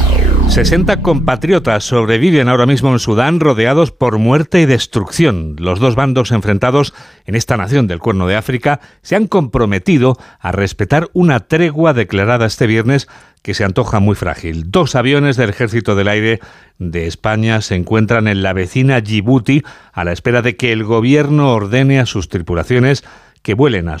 60 compatriotas sobreviven ahora mismo en Sudán rodeados por muerte y destrucción. Los dos bandos enfrentados en esta nación del Cuerno de África se han comprometido a respetar una tregua declarada este viernes que se antoja muy frágil. Dos aviones del Ejército del Aire de España se encuentran en la vecina Djibouti a la espera de que el gobierno ordene a sus tripulaciones que vuelen a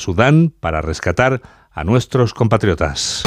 Sudán para rescatar a nuestros compatriotas.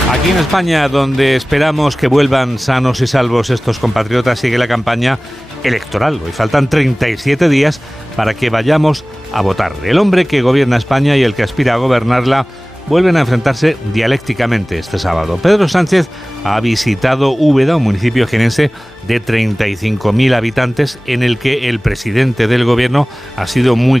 Aquí en España, donde esperamos que vuelvan sanos y salvos estos compatriotas, sigue la campaña electoral. Hoy faltan 37 días para que vayamos a votar. El hombre que gobierna España y el que aspira a gobernarla vuelven a enfrentarse dialécticamente este sábado. Pedro Sánchez ha visitado Úbeda, un municipio genense de 35.000 habitantes, en el que el presidente del gobierno ha sido muy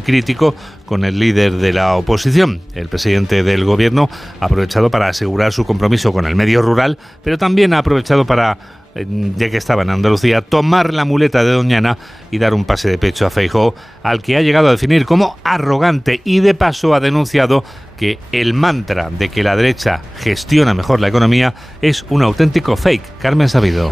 crítico con el líder de la oposición. El presidente del gobierno ha aprovechado para asegurar su compromiso con el medio rural, pero también ha aprovechado para ya que estaba en Andalucía, tomar la muleta de Doñana y dar un pase de pecho a Feijó, al que ha llegado a definir como arrogante y de paso ha denunciado que el mantra de que la derecha gestiona mejor la economía es un auténtico fake. Carmen Sabido.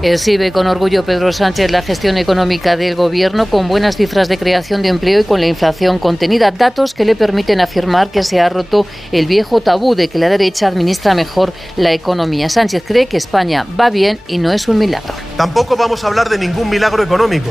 Exhibe con orgullo Pedro Sánchez la gestión económica del gobierno con buenas cifras de creación de empleo y con la inflación contenida, datos que le permiten afirmar que se ha roto el viejo tabú de que la derecha administra mejor la economía. Sánchez cree que España va bien y no es un milagro. Tampoco vamos a hablar de ningún milagro económico.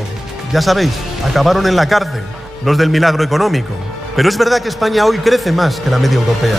Ya sabéis, acabaron en la cárcel los del milagro económico. Pero es verdad que España hoy crece más que la media europea.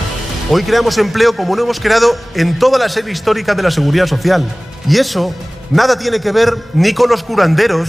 Hoy creamos empleo como no hemos creado en toda la serie histórica de la seguridad social. Y eso nada tiene que ver ni con los curanderos,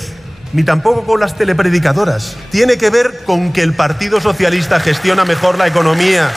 ni tampoco con las telepredicadoras. Tiene que ver con que el Partido Socialista gestiona mejor la economía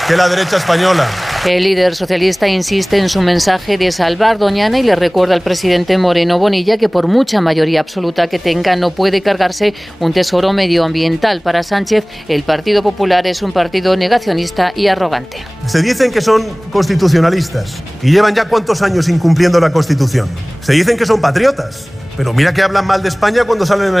que la derecha española. El líder socialista insiste en su mensaje de salvar Doñana y le recuerda al presidente Moreno Bonilla que por mucha mayoría absoluta que tenga no puede cargarse un tesoro medioambiental. Para Sánchez, el Partido Popular es un partido negacionista y arrogante. Se dicen que son constitucionalistas y llevan ya cuántos años incumpliendo la Constitución. Se dicen que son patriotas, pero mira que hablan mal de España cuando salen al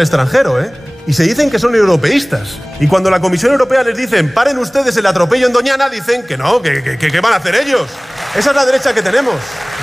extranjero, ¿eh? Y se dicen que son europeístas. Y cuando la Comisión Europea les dicen, paren ustedes el atropello en Doñana, dicen que no, que, qué van a hacer ellos. Esa es la derecha que tenemos.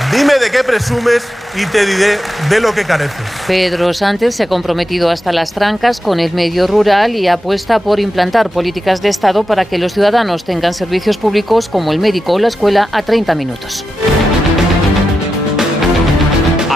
Dime de qué presumes y te diré de lo que careces. Pedro Sánchez se ha comprometido hasta las trancas con el medio rural y apuesta por implantar políticas de Estado para que los ciudadanos tengan servicios públicos como el médico o la escuela a 30 minutos.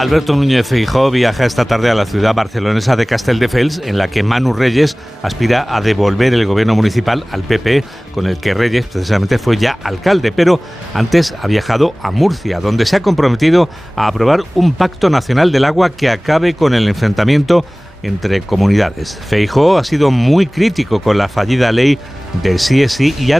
Alberto Núñez Feijóo viaja esta tarde a la ciudad barcelonesa de Castelldefels, en la que Manu Reyes aspira a devolver el gobierno municipal al PP, con el que Reyes precisamente fue ya alcalde, pero antes ha viajado a Murcia, donde se ha comprometido a aprobar un pacto nacional del agua que acabe con el enfrentamiento entre comunidades. Feijóo ha sido muy crítico con la fallida ley del sí y ha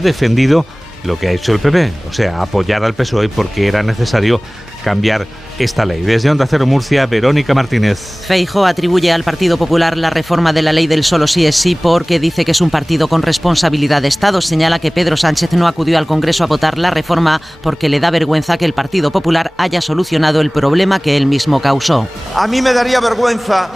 defendido lo que ha hecho el PP, o sea, apoyar al PSOE porque era necesario cambiar esta ley. Desde Onda Cero Murcia, Verónica Martínez. Feijo atribuye al Partido Popular la reforma de la ley del solo sí es sí porque dice que es un partido con responsabilidad de Estado. Señala que Pedro Sánchez no acudió al Congreso a votar la reforma porque le da vergüenza que el Partido Popular haya solucionado el problema que él mismo causó. A mí me daría vergüenza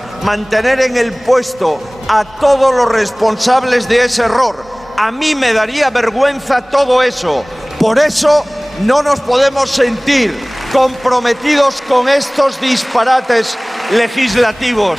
mantener en el puesto a todos los responsables de ese error. A mí me daría vergüenza todo eso. Por eso no nos podemos sentir comprometidos con estos disparates legislativos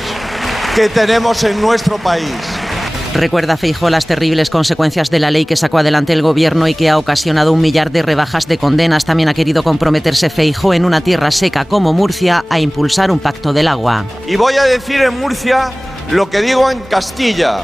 que tenemos en nuestro país. Recuerda Feijó las terribles consecuencias de la ley que sacó adelante el gobierno y que ha ocasionado un millar de rebajas de condenas. También ha querido comprometerse Feijó en una tierra seca como Murcia a impulsar un pacto del agua. Y voy a decir en Murcia lo que digo en Castilla,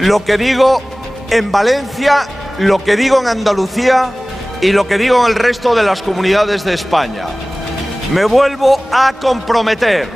lo que digo en Valencia, lo que digo en Andalucía y lo que digo en el resto de las comunidades de España. Me vuelvo a comprometer,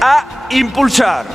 a impulsar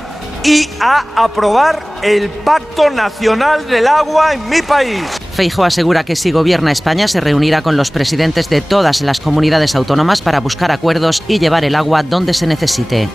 y a aprobar el Pacto Nacional del Agua en mi país. Feijo asegura que si gobierna España se reunirá con los presidentes de todas las comunidades autónomas para buscar acuerdos y llevar el agua donde se necesite.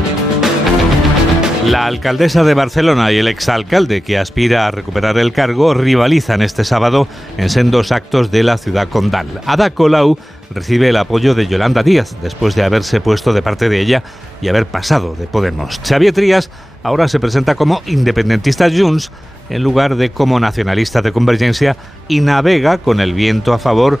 La alcaldesa de Barcelona y el exalcalde que aspira a recuperar el cargo rivalizan este sábado en sendos actos de la ciudad condal. Ada Colau recibe el apoyo de Yolanda Díaz después de haberse puesto de parte de ella y haber pasado de Podemos. Xavier Trías ahora se presenta como independentista Junts en lugar de como nacionalista de Convergencia y navega con el viento a favor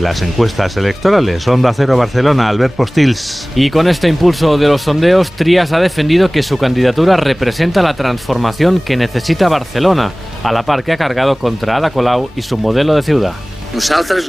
las encuestas electorales. Onda Cero Barcelona, Albert Postils. Y con este impulso de los sondeos, Trías ha defendido que su candidatura representa la transformación que necesita Barcelona, a la par que ha cargado contra Ada Colau y su modelo de ciudad. Nosotros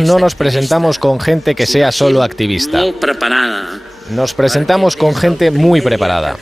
no nos presentamos con gente que sea solo activista. Nos presentamos con gente muy preparada.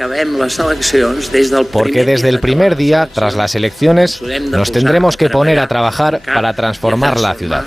Porque desde el primer día, tras las elecciones, nos tendremos que poner a trabajar para transformar la ciudad.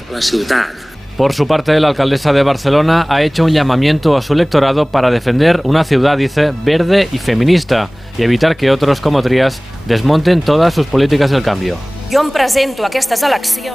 Por su parte, la alcaldesa de Barcelona ha hecho un llamamiento a su electorado para defender una ciudad, dice, verde y feminista y evitar que otros como Trías desmonten todas sus políticas del cambio.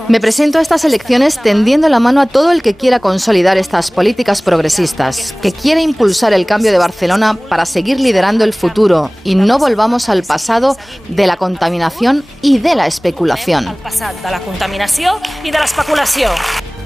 Me presento a estas elecciones tendiendo la mano a todo el que quiera consolidar estas políticas progresistas, que quiera impulsar el cambio de Barcelona para seguir liderando el futuro y no volvamos al pasado de la contaminación y de la especulación. de la contaminación y de la especulación.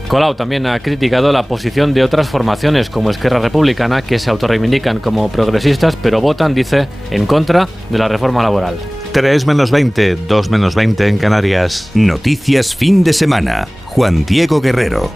Colau también ha criticado la posición de otras formaciones como Esquerra Republicana que se autorreivindican como progresistas pero votan, dice, en contra de la reforma laboral. 3 menos 20, 2 menos 20 en Canarias. Noticias fin de semana. Juan Diego Guerrero.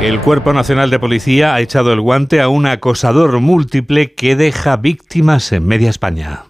El Cuerpo Nacional de Policía ha echado el guante a un acosador múltiple que deja víctimas en media España.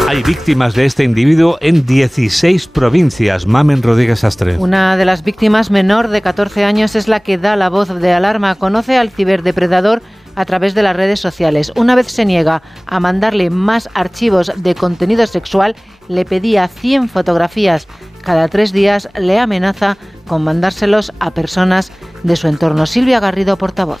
Hay víctimas de este individuo en 16 provincias. Mamen Rodríguez Astre. Una de las víctimas menor de 14 años es la que da la voz de alarma. Conoce al ciberdepredador a través de las redes sociales. Una vez se niega a mandarle más archivos de contenido sexual, le pedía 100 fotografías. Cada tres días le amenaza con mandárselos a personas de su entorno. Silvia Garrido, portavoz.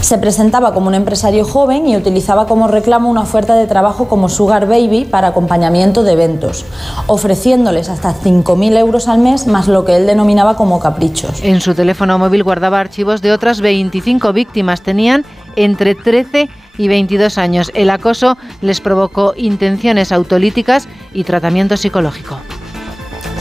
Se presentaba como un empresario joven y utilizaba como reclamo una oferta de trabajo como Sugar Baby para acompañamiento de eventos, ofreciéndoles hasta 5.000 euros al mes más lo que él denominaba como caprichos. En su teléfono móvil guardaba archivos de otras 25 víctimas. Tenían entre 13 y 22 años. El acoso les provocó intenciones autolíticas y tratamiento psicológico.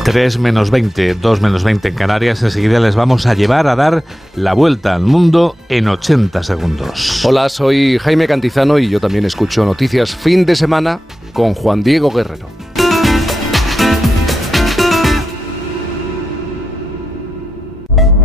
3 menos 20, 2 menos 20 en Canarias. Enseguida les vamos a llevar a dar la vuelta al mundo en 80 segundos. Hola, soy Jaime Cantizano y yo también escucho noticias fin de semana con Juan Diego Guerrero.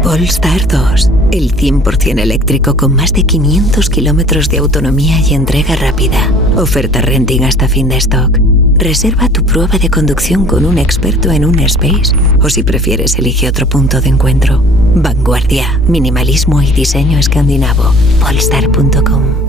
Polestar 2, el 100% eléctrico con más de 500 kilómetros de autonomía y entrega rápida. Oferta renting hasta fin de stock. Reserva tu prueba de conducción con un experto en un space o si prefieres elige otro punto de encuentro. Vanguardia, minimalismo y diseño escandinavo. Polestar.com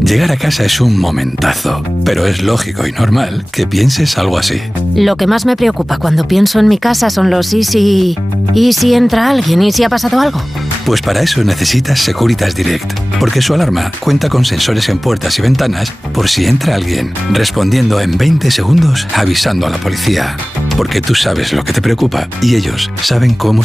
Llegar a casa es un momentazo, pero es lógico y normal que pienses algo así. Lo que más me preocupa cuando pienso en mi casa son los y si... ¿Y si entra alguien? ¿Y si ha pasado algo? Pues para eso necesitas Securitas Direct, porque su alarma cuenta con sensores en puertas y ventanas por si entra alguien, respondiendo en 20 segundos avisando a la policía. Porque tú sabes lo que te preocupa y ellos saben cómo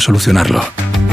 solucionarlo.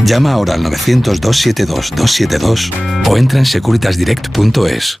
Llama ahora al 900-272-272 o entra en securitasdirect.es.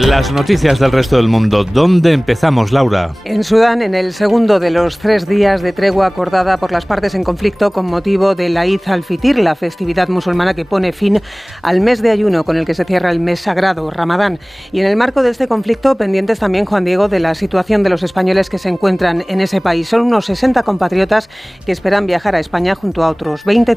Las noticias del resto del mundo. ¿Dónde empezamos, Laura? En Sudán, en el segundo de los tres días de tregua acordada por las partes en conflicto con motivo de la Eid al-Fitir, la festividad musulmana que pone fin al mes de ayuno con el que se cierra el mes sagrado, Ramadán. Y en el marco de este conflicto, pendientes también, Juan Diego, de la situación de los españoles que se encuentran en ese país. Son unos 60 compatriotas que esperan viajar a España junto a otros 20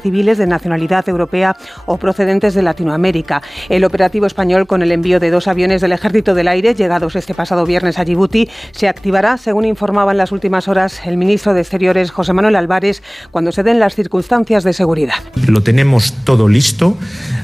civiles de nacionalidad europea o procedentes de Latinoamérica. El operativo español con el envío de dos aviones del ejército Ejército del Aire, llegados este pasado viernes a Djibouti, se activará, según informaba en las últimas horas el ministro de Exteriores, José Manuel Álvarez, cuando se den las circunstancias de seguridad. Lo tenemos todo listo.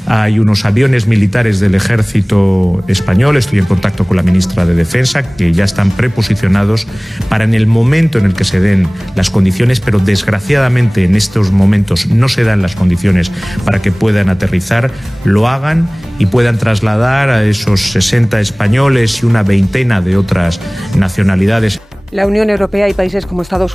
Hay unos aviones militares del ejército español, estoy en contacto con la ministra de Defensa, que ya están preposicionados para en el momento en el que se den las condiciones, pero desgraciadamente en estos momentos no se dan las condiciones para que puedan aterrizar, lo hagan y puedan trasladar a esos 60 españoles y una veintena de otras nacionalidades. La Unión Europea y países como Estados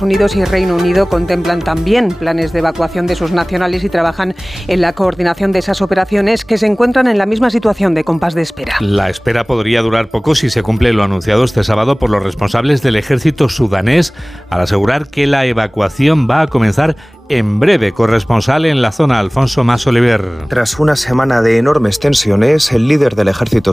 Unidos y Reino Unido contemplan también planes de evacuación de sus nacionales y trabajan en la coordinación de esas operaciones que se encuentran en la misma situación de compás de espera. La espera podría durar poco si se cumple lo anunciado este sábado por los responsables del ejército sudanés al asegurar que la evacuación va a comenzar en breve. Corresponsal en la zona, Alfonso Más Oliver. Tras una semana de enormes tensiones, el líder del ejército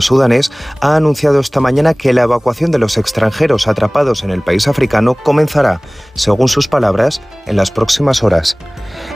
sudanés ha anunciado esta mañana que la evacuación de los extranjeros atrapados en el país africano comenzará, según sus palabras, en las próximas horas.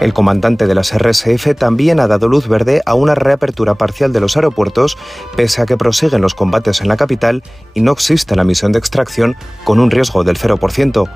El comandante de las RSF también ha dado luz verde a una reapertura parcial de los aeropuertos, pese a que prosiguen los combates en la capital y no existe la misión de extracción con un riesgo del 0%.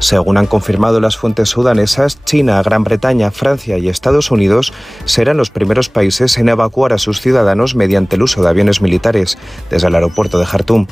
Según han confirmado las fuentes sudanesas, China, Gran Bretaña, Francia y Estados Unidos serán los primeros países en evacuar a sus ciudadanos mediante el uso de aviones militares desde el aeropuerto de Jartum.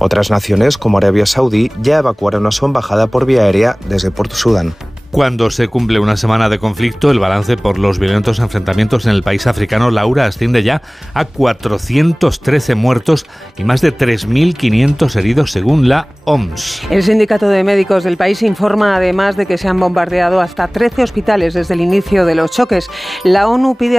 Otras naciones, como Arabia Saudí, ya evacuaron a su embajada por vía aérea desde Puerto Sudán. Cuando se cumple una semana de conflicto, el balance por los violentos enfrentamientos en el país africano, Laura, asciende ya a 413 muertos y más de 3.500 heridos según la OMS. El sindicato de médicos del país informa además de que se han bombardeado hasta 13 hospitales desde el inicio de los choques. La ONU pide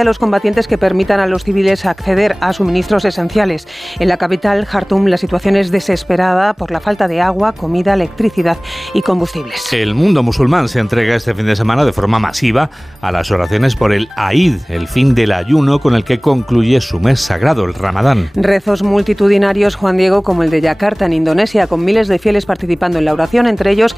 a los combatientes que permitan a los civiles acceder a suministros esenciales. En la capital, Jartum, la situación es desesperada por la falta de agua, comida, electricidad y combustibles. El mundo musulmán se entrega este fin de semana de forma masiva a las oraciones por el Aid, el fin del ayuno con el que concluye su mes sagrado, el Ramadán. Rezos multitudinarios, Juan Diego, como el de Yakarta en Indonesia, con miles de fieles participando en la oración, entre ellos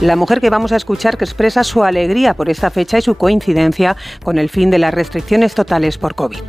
la mujer que vamos a escuchar que expresa su alegría por esta fecha y su coincidencia con el fin de las restricciones totales por COVID.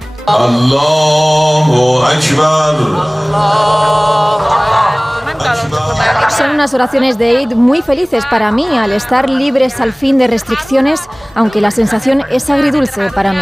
Son unas oraciones de Eid muy felices para mí al estar libres al fin de restricciones, aunque la sensación es agridulce para mí.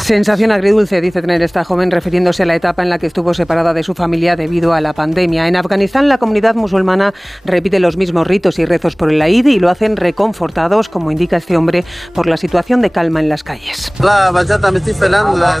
Sensación agridulce, dice tener esta joven refiriéndose a la etapa en la que estuvo separada de su familia debido a la pandemia. En Afganistán la comunidad musulmana repite los mismos ritos y rezos por el Eid y lo hacen reconfortados, como indica este hombre, por la situación de calma en las calles.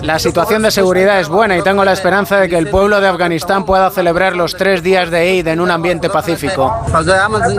La situación de seguridad es buena y tengo la esperanza de que el pueblo de Afganistán pueda celebrar los tres días de Eid en un ambiente pacífico.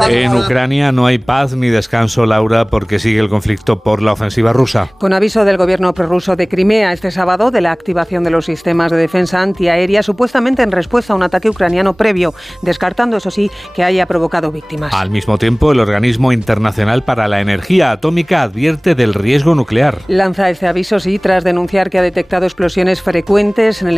En Ucrania no hay paz ni descanso, Laura, porque sigue el conflicto por la ofensiva rusa. Con aviso del gobierno prorruso de Crimea este sábado de la activación de los sistemas de defensa antiaérea, supuestamente en respuesta a un ataque ucraniano previo, descartando, eso sí, que haya provocado víctimas. Al mismo tiempo, el Organismo Internacional para la Energía Atómica advierte del riesgo nuclear. Lanza este aviso, sí, tras denunciar que ha detectado explosiones frecuentes en el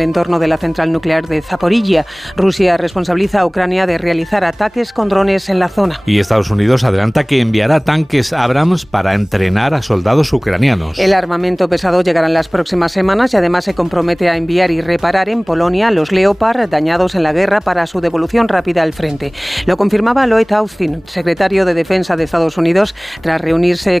entorno de la central nuclear de Zaporilla. Rusia responsabiliza a Ucrania de realizar ataques con drones en la zona. Y Estados Unidos adelanta que enviará tanques Abrams para entrenar a soldados ucranianos. El armamento pesado llegará en las próximas semanas y además se compromete a enviar y reparar en Polonia los Leopard dañados en la guerra para su devolución rápida al frente. Lo confirmaba Lloyd Austin, secretario de Defensa de Estados Unidos, tras reunirse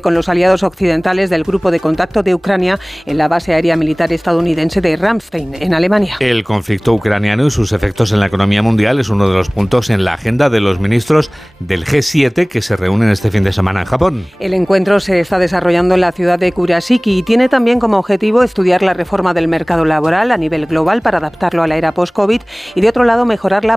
con los aliados occidentales del Grupo de Contacto de Ucrania en la base aérea militar estadounidense de Ramstein, en Alemania. El conflicto ucraniano y sus efectos en la economía mundial es uno de los puntos en la agenda de los ministros del G7 que se reúnen este fin de semana en Japón. El encuentro se está desarrollando en la ciudad de Kurashiki y tiene también como objetivo estudiar la reforma del mercado laboral a nivel global para adaptarlo a la era post-COVID y de otro lado mejorar la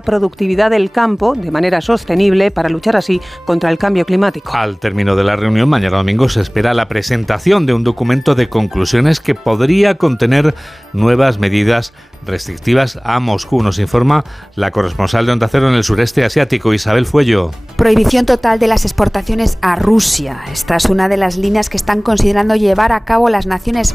productividad del campo de manera sostenible para luchar así contra el cambio climático. Al término de la reunión, mañana domingo se espera la presentación de un documento de conclusiones que podría contener nuevas medidas restrictivas a Moscú, nos informa la corresponsal de Onda Cero en el sureste asiático, Isabel Fuello. Prohibición total de las exportaciones a Rusia. Esta es una de las líneas que están considerando llevar a cabo las naciones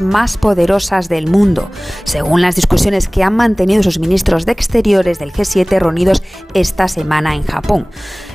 más poderosas del mundo, según las discusiones que han mantenido sus ministros de Exteriores del G7 reunidos esta semana en Japón.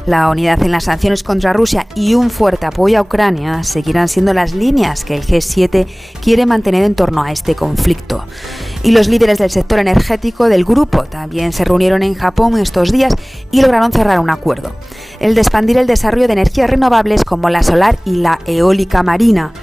La unidad en las sanciones contra Rusia y un fuerte apoyo a Ucrania seguirán siendo las líneas que el G7 quiere mantener en torno a este conflicto. Y los líderes del sector energético del grupo también se reunieron en Japón estos días y lograron cerrar un acuerdo, el de expandir el desarrollo de energías renovables como la solar y la eólica marina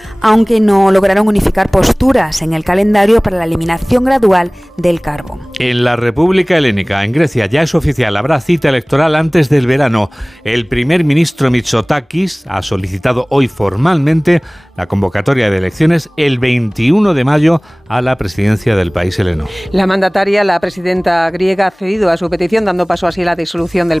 aunque no lograron unificar posturas en el calendario para la eliminación gradual del carbón. En la República Helénica, en Grecia, ya es oficial, habrá cita electoral antes del verano. El primer ministro Mitsotakis ha solicitado hoy formalmente la convocatoria de elecciones el 21 de mayo a la presidencia del país heleno. La mandataria, la presidenta griega, ha cedido a su petición, dando paso así a la disolución del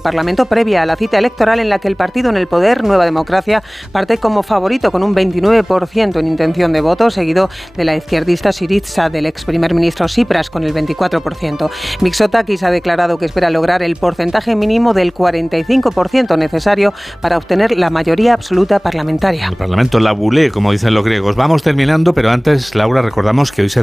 Parlamento previa a la cita electoral en la que el partido en el poder, Nueva Democracia, parte como favorito con un 29% en intención de voto, seguido de la izquierdista Syriza del ex primer ministro Tsipras con el 24%. Mixotakis ha declarado que espera lograr el porcentaje mínimo del 45% necesario para obtener la mayoría absoluta parlamentaria. El Parlamento la bulé, como dicen los griegos. Vamos terminando, pero antes, Laura, recordamos que hoy se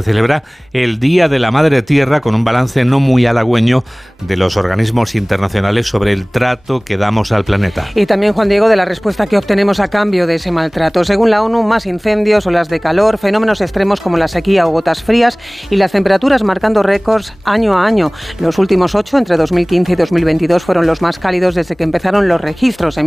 celebra el Día de la Madre Tierra con un balance no muy halagüeño de los organismos internacionales sobre el trato que damos al planeta. Y también, Juan Diego, de la respuesta que obtenemos a cambio de ese maltrato. Según la ONU, más incendios olas de calor, fenómenos extremos como la sequía o gotas frías y las temperaturas marcando récords año a año. Los últimos ocho, entre 2015 y 2022, fueron los más cálidos desde que empezaron los registros en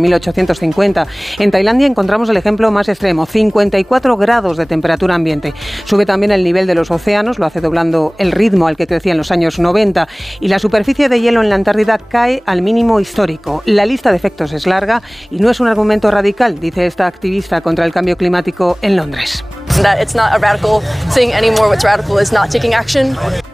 1850. En Tailandia encontramos el ejemplo más extremo, 54 grados de temperatura ambiente. Sube también el nivel de los océanos, lo hace doblando el ritmo al que crecía en los años 90 y la superficie de hielo en la Antártida cae al mínimo histórico. La lista de efectos es larga y no es un argumento radical, dice esta activista contra el cambio climático en Londres.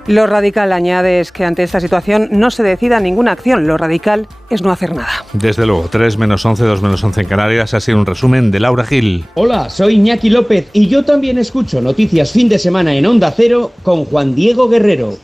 Lo radical, añade, es que ante esta situación no se decida ninguna acción. Lo radical es no hacer nada. Desde luego, 3 menos 11, 2 menos 11 en Canarias ha sido un resumen de Laura Gil. Hola, soy Iñaki López y yo también escucho noticias fin de semana en Onda Cero con Juan Diego Guerrero.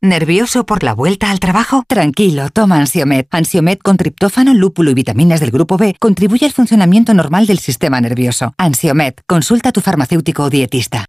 ¿Nervioso por la vuelta al trabajo? Tranquilo, toma Ansiomet. Ansiomet con triptófano, lúpulo y vitaminas del grupo B contribuye al funcionamiento normal del sistema nervioso. Ansiomet, consulta a tu farmacéutico o dietista.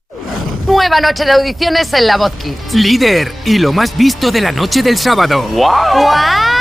Nueva noche de audiciones en La Voz Kids. Líder y lo más visto de la noche del sábado. ¡Wow!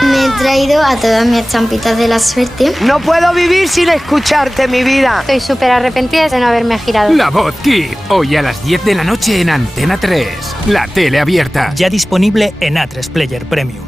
Me he traído a todas mis estampitas de la suerte. No puedo vivir sin escucharte, mi vida. Estoy súper arrepentida de no haberme girado. La Voz Kids, hoy a las 10 de la noche en Antena 3. La tele abierta. Ya disponible en A3 Player Premium.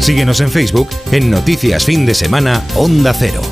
Síguenos en Facebook en Noticias Fin de Semana Onda Cero.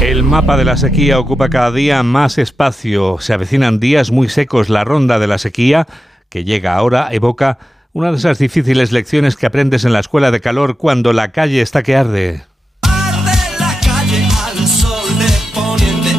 El mapa de la sequía ocupa cada día más espacio. Se avecinan días muy secos. La ronda de la sequía, que llega ahora, evoca una de esas difíciles lecciones que aprendes en la escuela de calor cuando la calle está que arde.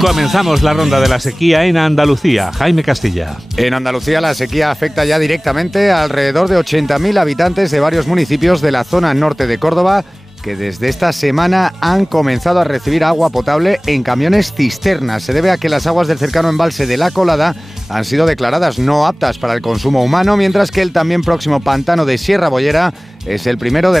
Comenzamos la ronda de la sequía en Andalucía. Jaime Castilla. En Andalucía la sequía afecta ya directamente a alrededor de 80.000 habitantes de varios municipios de la zona norte de Córdoba que desde esta semana han comenzado a recibir agua potable en camiones cisternas. Se debe a que las aguas del cercano embalse de La Colada han sido declaradas no aptas para el consumo humano, mientras que el también próximo pantano de Sierra Bollera es el primero de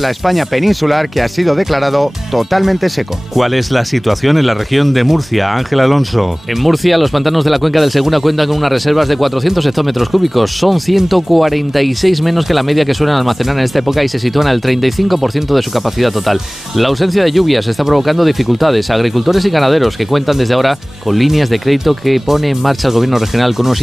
la España peninsular que ha sido declarado totalmente seco. ¿Cuál es la situación en la región de Murcia? Ángel Alonso. En Murcia, los pantanos de la cuenca del Segura cuentan con unas reservas de 400 hectómetros cúbicos. Son 146 menos que la media que suelen almacenar en esta época y se sitúan al 35% de su capacidad total. La ausencia de lluvias está provocando dificultades a agricultores y ganaderos que cuentan desde ahora con líneas de crédito que pone en marcha el gobierno regional con unos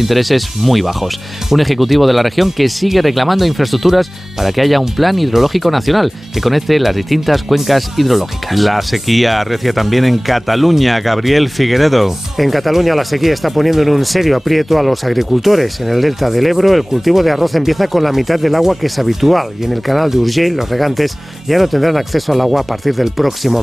intereses muy bajos. Un ejecutivo de la región que sigue reclamando infraestructuras para que haya un plan hidrológico nacional que conecte las distintas cuencas hidrológicas. La sequía arrecia también en Cataluña. Gabriel Figueredo. En Cataluña la sequía está poniendo en un serio aprieto a los agricultores. En el delta del Ebro el cultivo de arroz empieza con la mitad del agua que es habitual y en el canal de Urgell los regantes ya no tendrán acceso al agua a partir del próximo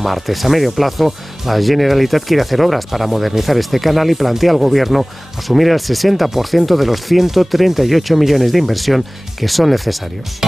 martes. A medio plazo, la Generalitat quiere hacer obras para modernizar este canal y plantea al gobierno asumir el 60% de los 138 millones de inversión que son necesarios.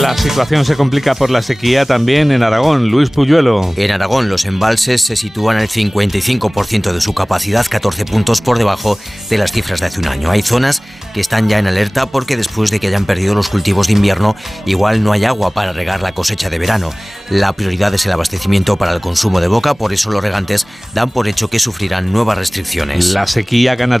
La situación se complica por la sequía también en Aragón. Luis Puyuelo. En Aragón los embalses se sitúan al 55% de su capacidad, 14 puntos por debajo de las cifras de hace un año. Hay zonas que están ya en alerta porque después de que hayan perdido los cultivos de invierno, igual no hay agua para regar la cosecha de verano. La prioridad es el abastecimiento para el consumo de boca, por eso los regantes dan por hecho que sufrirán nuevas restricciones. La sequía gana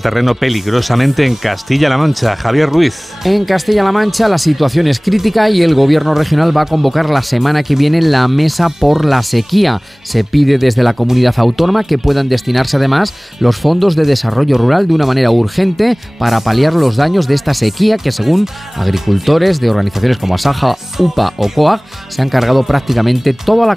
terreno peligrosamente en Castilla-La Mancha. Javier Ruiz. En Castilla-La Mancha la situación es crítica y el gobierno regional va a convocar la semana que viene la mesa por la sequía. Se pide desde la comunidad autónoma que puedan destinarse además los fondos de desarrollo rural de una manera urgente para paliar los daños de esta sequía que según agricultores de organizaciones como Asaja, UPA o COAG se han cargado prácticamente toda la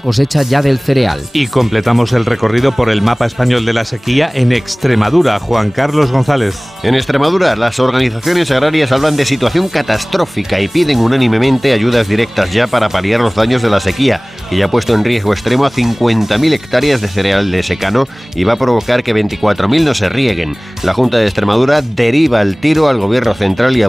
cosecha ya del cereal. Y completamos el recorrido por el mapa español de la sequía en Extremadura. Juan Carlos González. En Extremadura, las organizaciones agrarias hablan de situación catastrófica y piden unánimemente ayudas directas ya para paliar los daños de la sequía, que ya ha puesto en riesgo extremo a 50.000 hectáreas de cereal de secano y va a provocar que 24.000 no se rieguen. La Junta de Extremadura deriva el tiro al gobierno central y a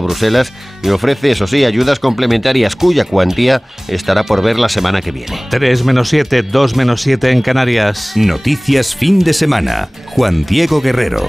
Bruselas y ofrece, eso sí, ayudas complementarias cuya cuantía estará por ver la semana que viene. 3 menos 7, 2 menos 7 en Canarias. Noticias fin de semana. Juan Diego Guerrero.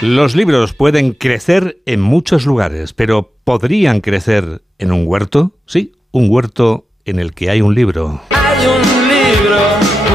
Los libros pueden crecer en muchos lugares, pero ¿podrían crecer en un huerto? Sí, un huerto en el que hay un libro. Hay un libro,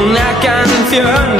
una canción,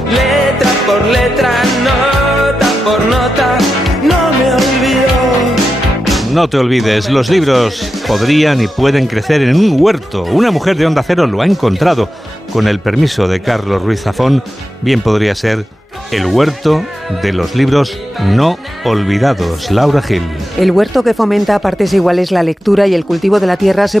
letra por letra, nota por nota, no me olvido. no te olvides, los libros podrían y pueden crecer en un huerto. Una mujer de Onda Cero lo ha encontrado. Con el permiso de Carlos Ruiz Zafón, bien podría ser el huerto de los libros no olvidados. Laura Gil. El huerto que fomenta a partes iguales la lectura y el cultivo de la tierra se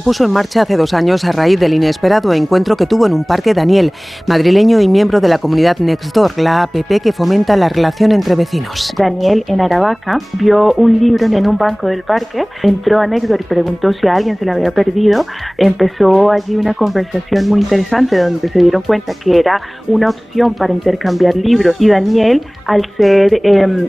puso en marcha hace dos años a raíz del inesperado encuentro que tuvo en un parque Daniel, madrileño y miembro de la comunidad Nextdoor, la APP que fomenta la relación entre vecinos. Daniel en Aravaca vio un libro en un banco del parque, entró a Nextdoor y preguntó si a alguien se le había perdido. Empezó allí una conversación muy interesante donde se dieron cuenta que era una opción para intercambiar libros y Daniel, al ser em,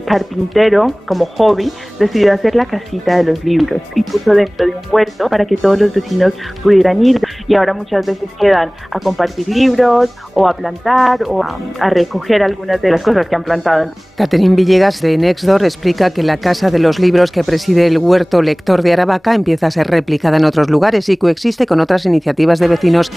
carpintero como hobby, decidió hacer la casita de los libros y puso dentro de un huerto para que todos los vecinos pudieran ir y ahora muchas veces quedan a compartir libros o a plantar o a, a recoger algunas de las cosas que han plantado. Catherine Villegas de Nextdoor explica que la casa de los libros que preside el huerto lector de Aravaca empieza a ser replicada en otros lugares y coexiste con otras iniciativas de vecinos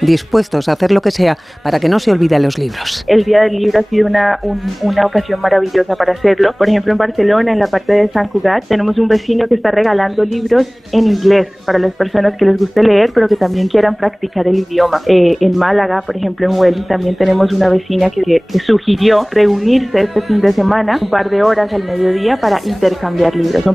dispuestos a hacer lo que sea para que no se olviden los libros. El Día del Libro ha sido una, un- una ocasión maravillosa para hacerlo. Por ejemplo, en Barcelona, en la parte de San Cugat, tenemos un vecino que está regalando libros en inglés para las personas que les guste leer, pero que también quieran practicar el idioma. Eh, en Málaga, por ejemplo, en Huelva, también tenemos una vecina que, que sugirió reunirse este fin de semana, un par de horas al mediodía, para intercambiar libros. Son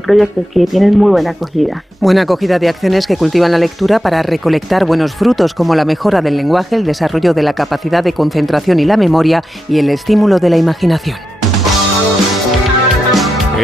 proyectos que tienen muy buena acogida. Buena acogida de acciones que cultivan la lectura para recolectar buenos frutos como la mejora del lenguaje, el desarrollo de la capacidad de concentración y la memoria y el estímulo de la imaginación.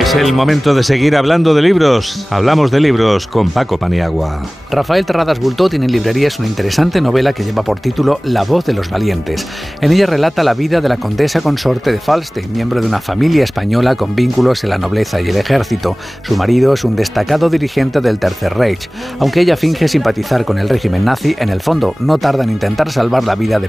Es el momento de seguir hablando de libros. Hablamos de libros con Paco Paniagua. Rafael Terradas Bultó tiene en librerías una interesante novela que lleva por título La voz de los valientes. En ella relata la vida de la condesa consorte de Falstein, miembro de una familia española con vínculos en la nobleza y el ejército. Su marido es un destacado dirigente del Tercer Reich. Aunque ella finge simpatizar con el régimen nazi, en el fondo no tarda en intentar salvar la vida de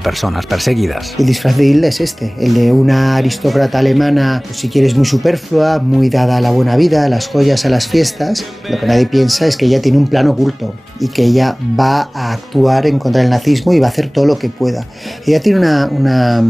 personas perseguidas. El disfraz de Hilda es este, el de una aristócrata alemana, si quieres, muy superflua, muy dada a la buena vida, a las joyas, a las fiestas. Lo que nadie piensa es que ella tiene un plan oculto y que ella va a actuar en contra del nazismo y va a hacer todo lo que pueda. Ella tiene una, una,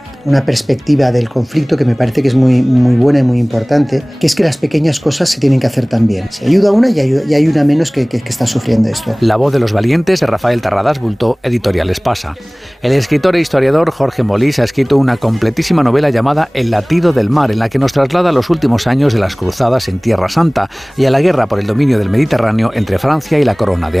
una perspectiva del conflicto que me parece que es muy, muy buena y muy importante, que es que las pequeñas cosas se tienen que hacer también. Se ayuda una y hay, y hay una menos que, que, que está sufriendo esto. La voz de los valientes de Rafael Terradas Bultó, editorial Espasa. El escritor e historiador Jorge Molís ha escrito una completísima novela llamada El latido del mar, en la que nos traslada los últimos años de las cruzadas en Tierra Santa y a la guerra por el dominio del Mediterráneo entre Francia y la corona de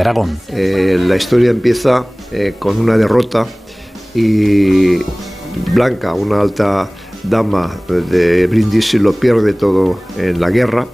Aragón. Eh, la historia empieza eh, con una derrota y Blanca, una alta dama de Brindisi, lo pierde todo en la guerra.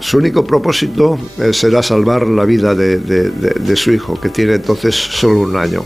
Su único propósito eh, será salvar la vida de, de, su hijo, que tiene entonces solo un año.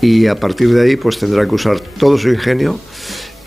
Y a partir de ahí, pues tendrá que usar todo su ingenio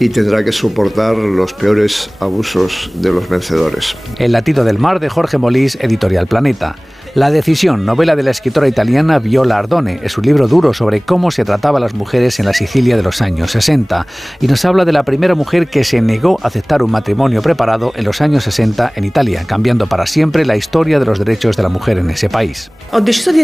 y tendrá que soportar los peores abusos de los vencedores. El latido del mar de Jorge Molís, editorial Planeta. La decisión, novela de la escritora italiana Viola Ardone, es un libro duro sobre cómo se trataba a las mujeres en la Sicilia de los años 60 y nos habla de la primera mujer que se negó a aceptar un matrimonio preparado en los años 60 en Italia, cambiando para siempre la historia de los derechos de la mujer en ese país. Ho deciso di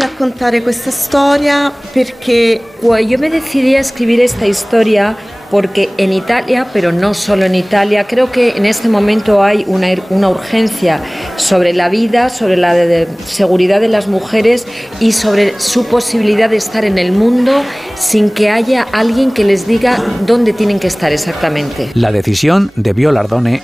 raccontare questa storia perché yo me decidí a escribir esta historia porque en Italia, pero no solo en Italia, creo que en este momento hay una, una urgencia sobre la vida, sobre la de, de seguridad de las mujeres y sobre su posibilidad de estar en el mundo sin que haya alguien que les diga dónde tienen que estar exactamente. La decisión de Viola Ardone,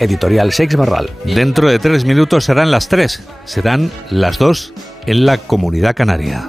editorial Sex Barral. Dentro de tres minutos serán las tres, serán las dos en la comunidad canaria.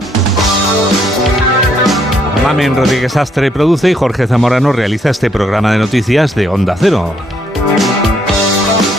Mamen Rodríguez Astre produce y Jorge Zamorano realiza este programa de noticias de Onda Cero.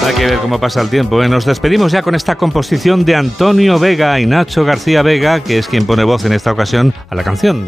Hay que ver cómo pasa el tiempo. ¿eh? Nos despedimos ya con esta composición de Antonio Vega y Nacho García Vega, que es quien pone voz en esta ocasión a la canción.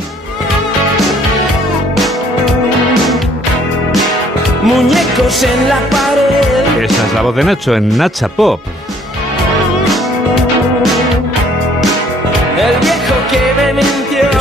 Muñecos en la pared. Esa es la voz de Nacho en Nacha Pop.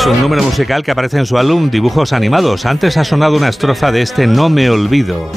Es un número musical que aparece en su álbum Dibujos Animados. Antes ha sonado una estrofa de este No me olvido.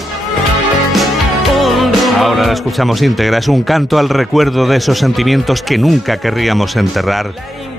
Ahora la escuchamos íntegra. Es un canto al recuerdo de esos sentimientos que nunca querríamos enterrar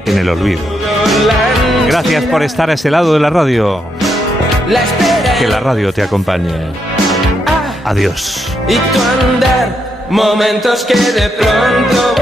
en el olvido. Gracias por estar a ese lado de la radio. Que la radio te acompañe. Adiós. Y tu andar, momentos que de pronto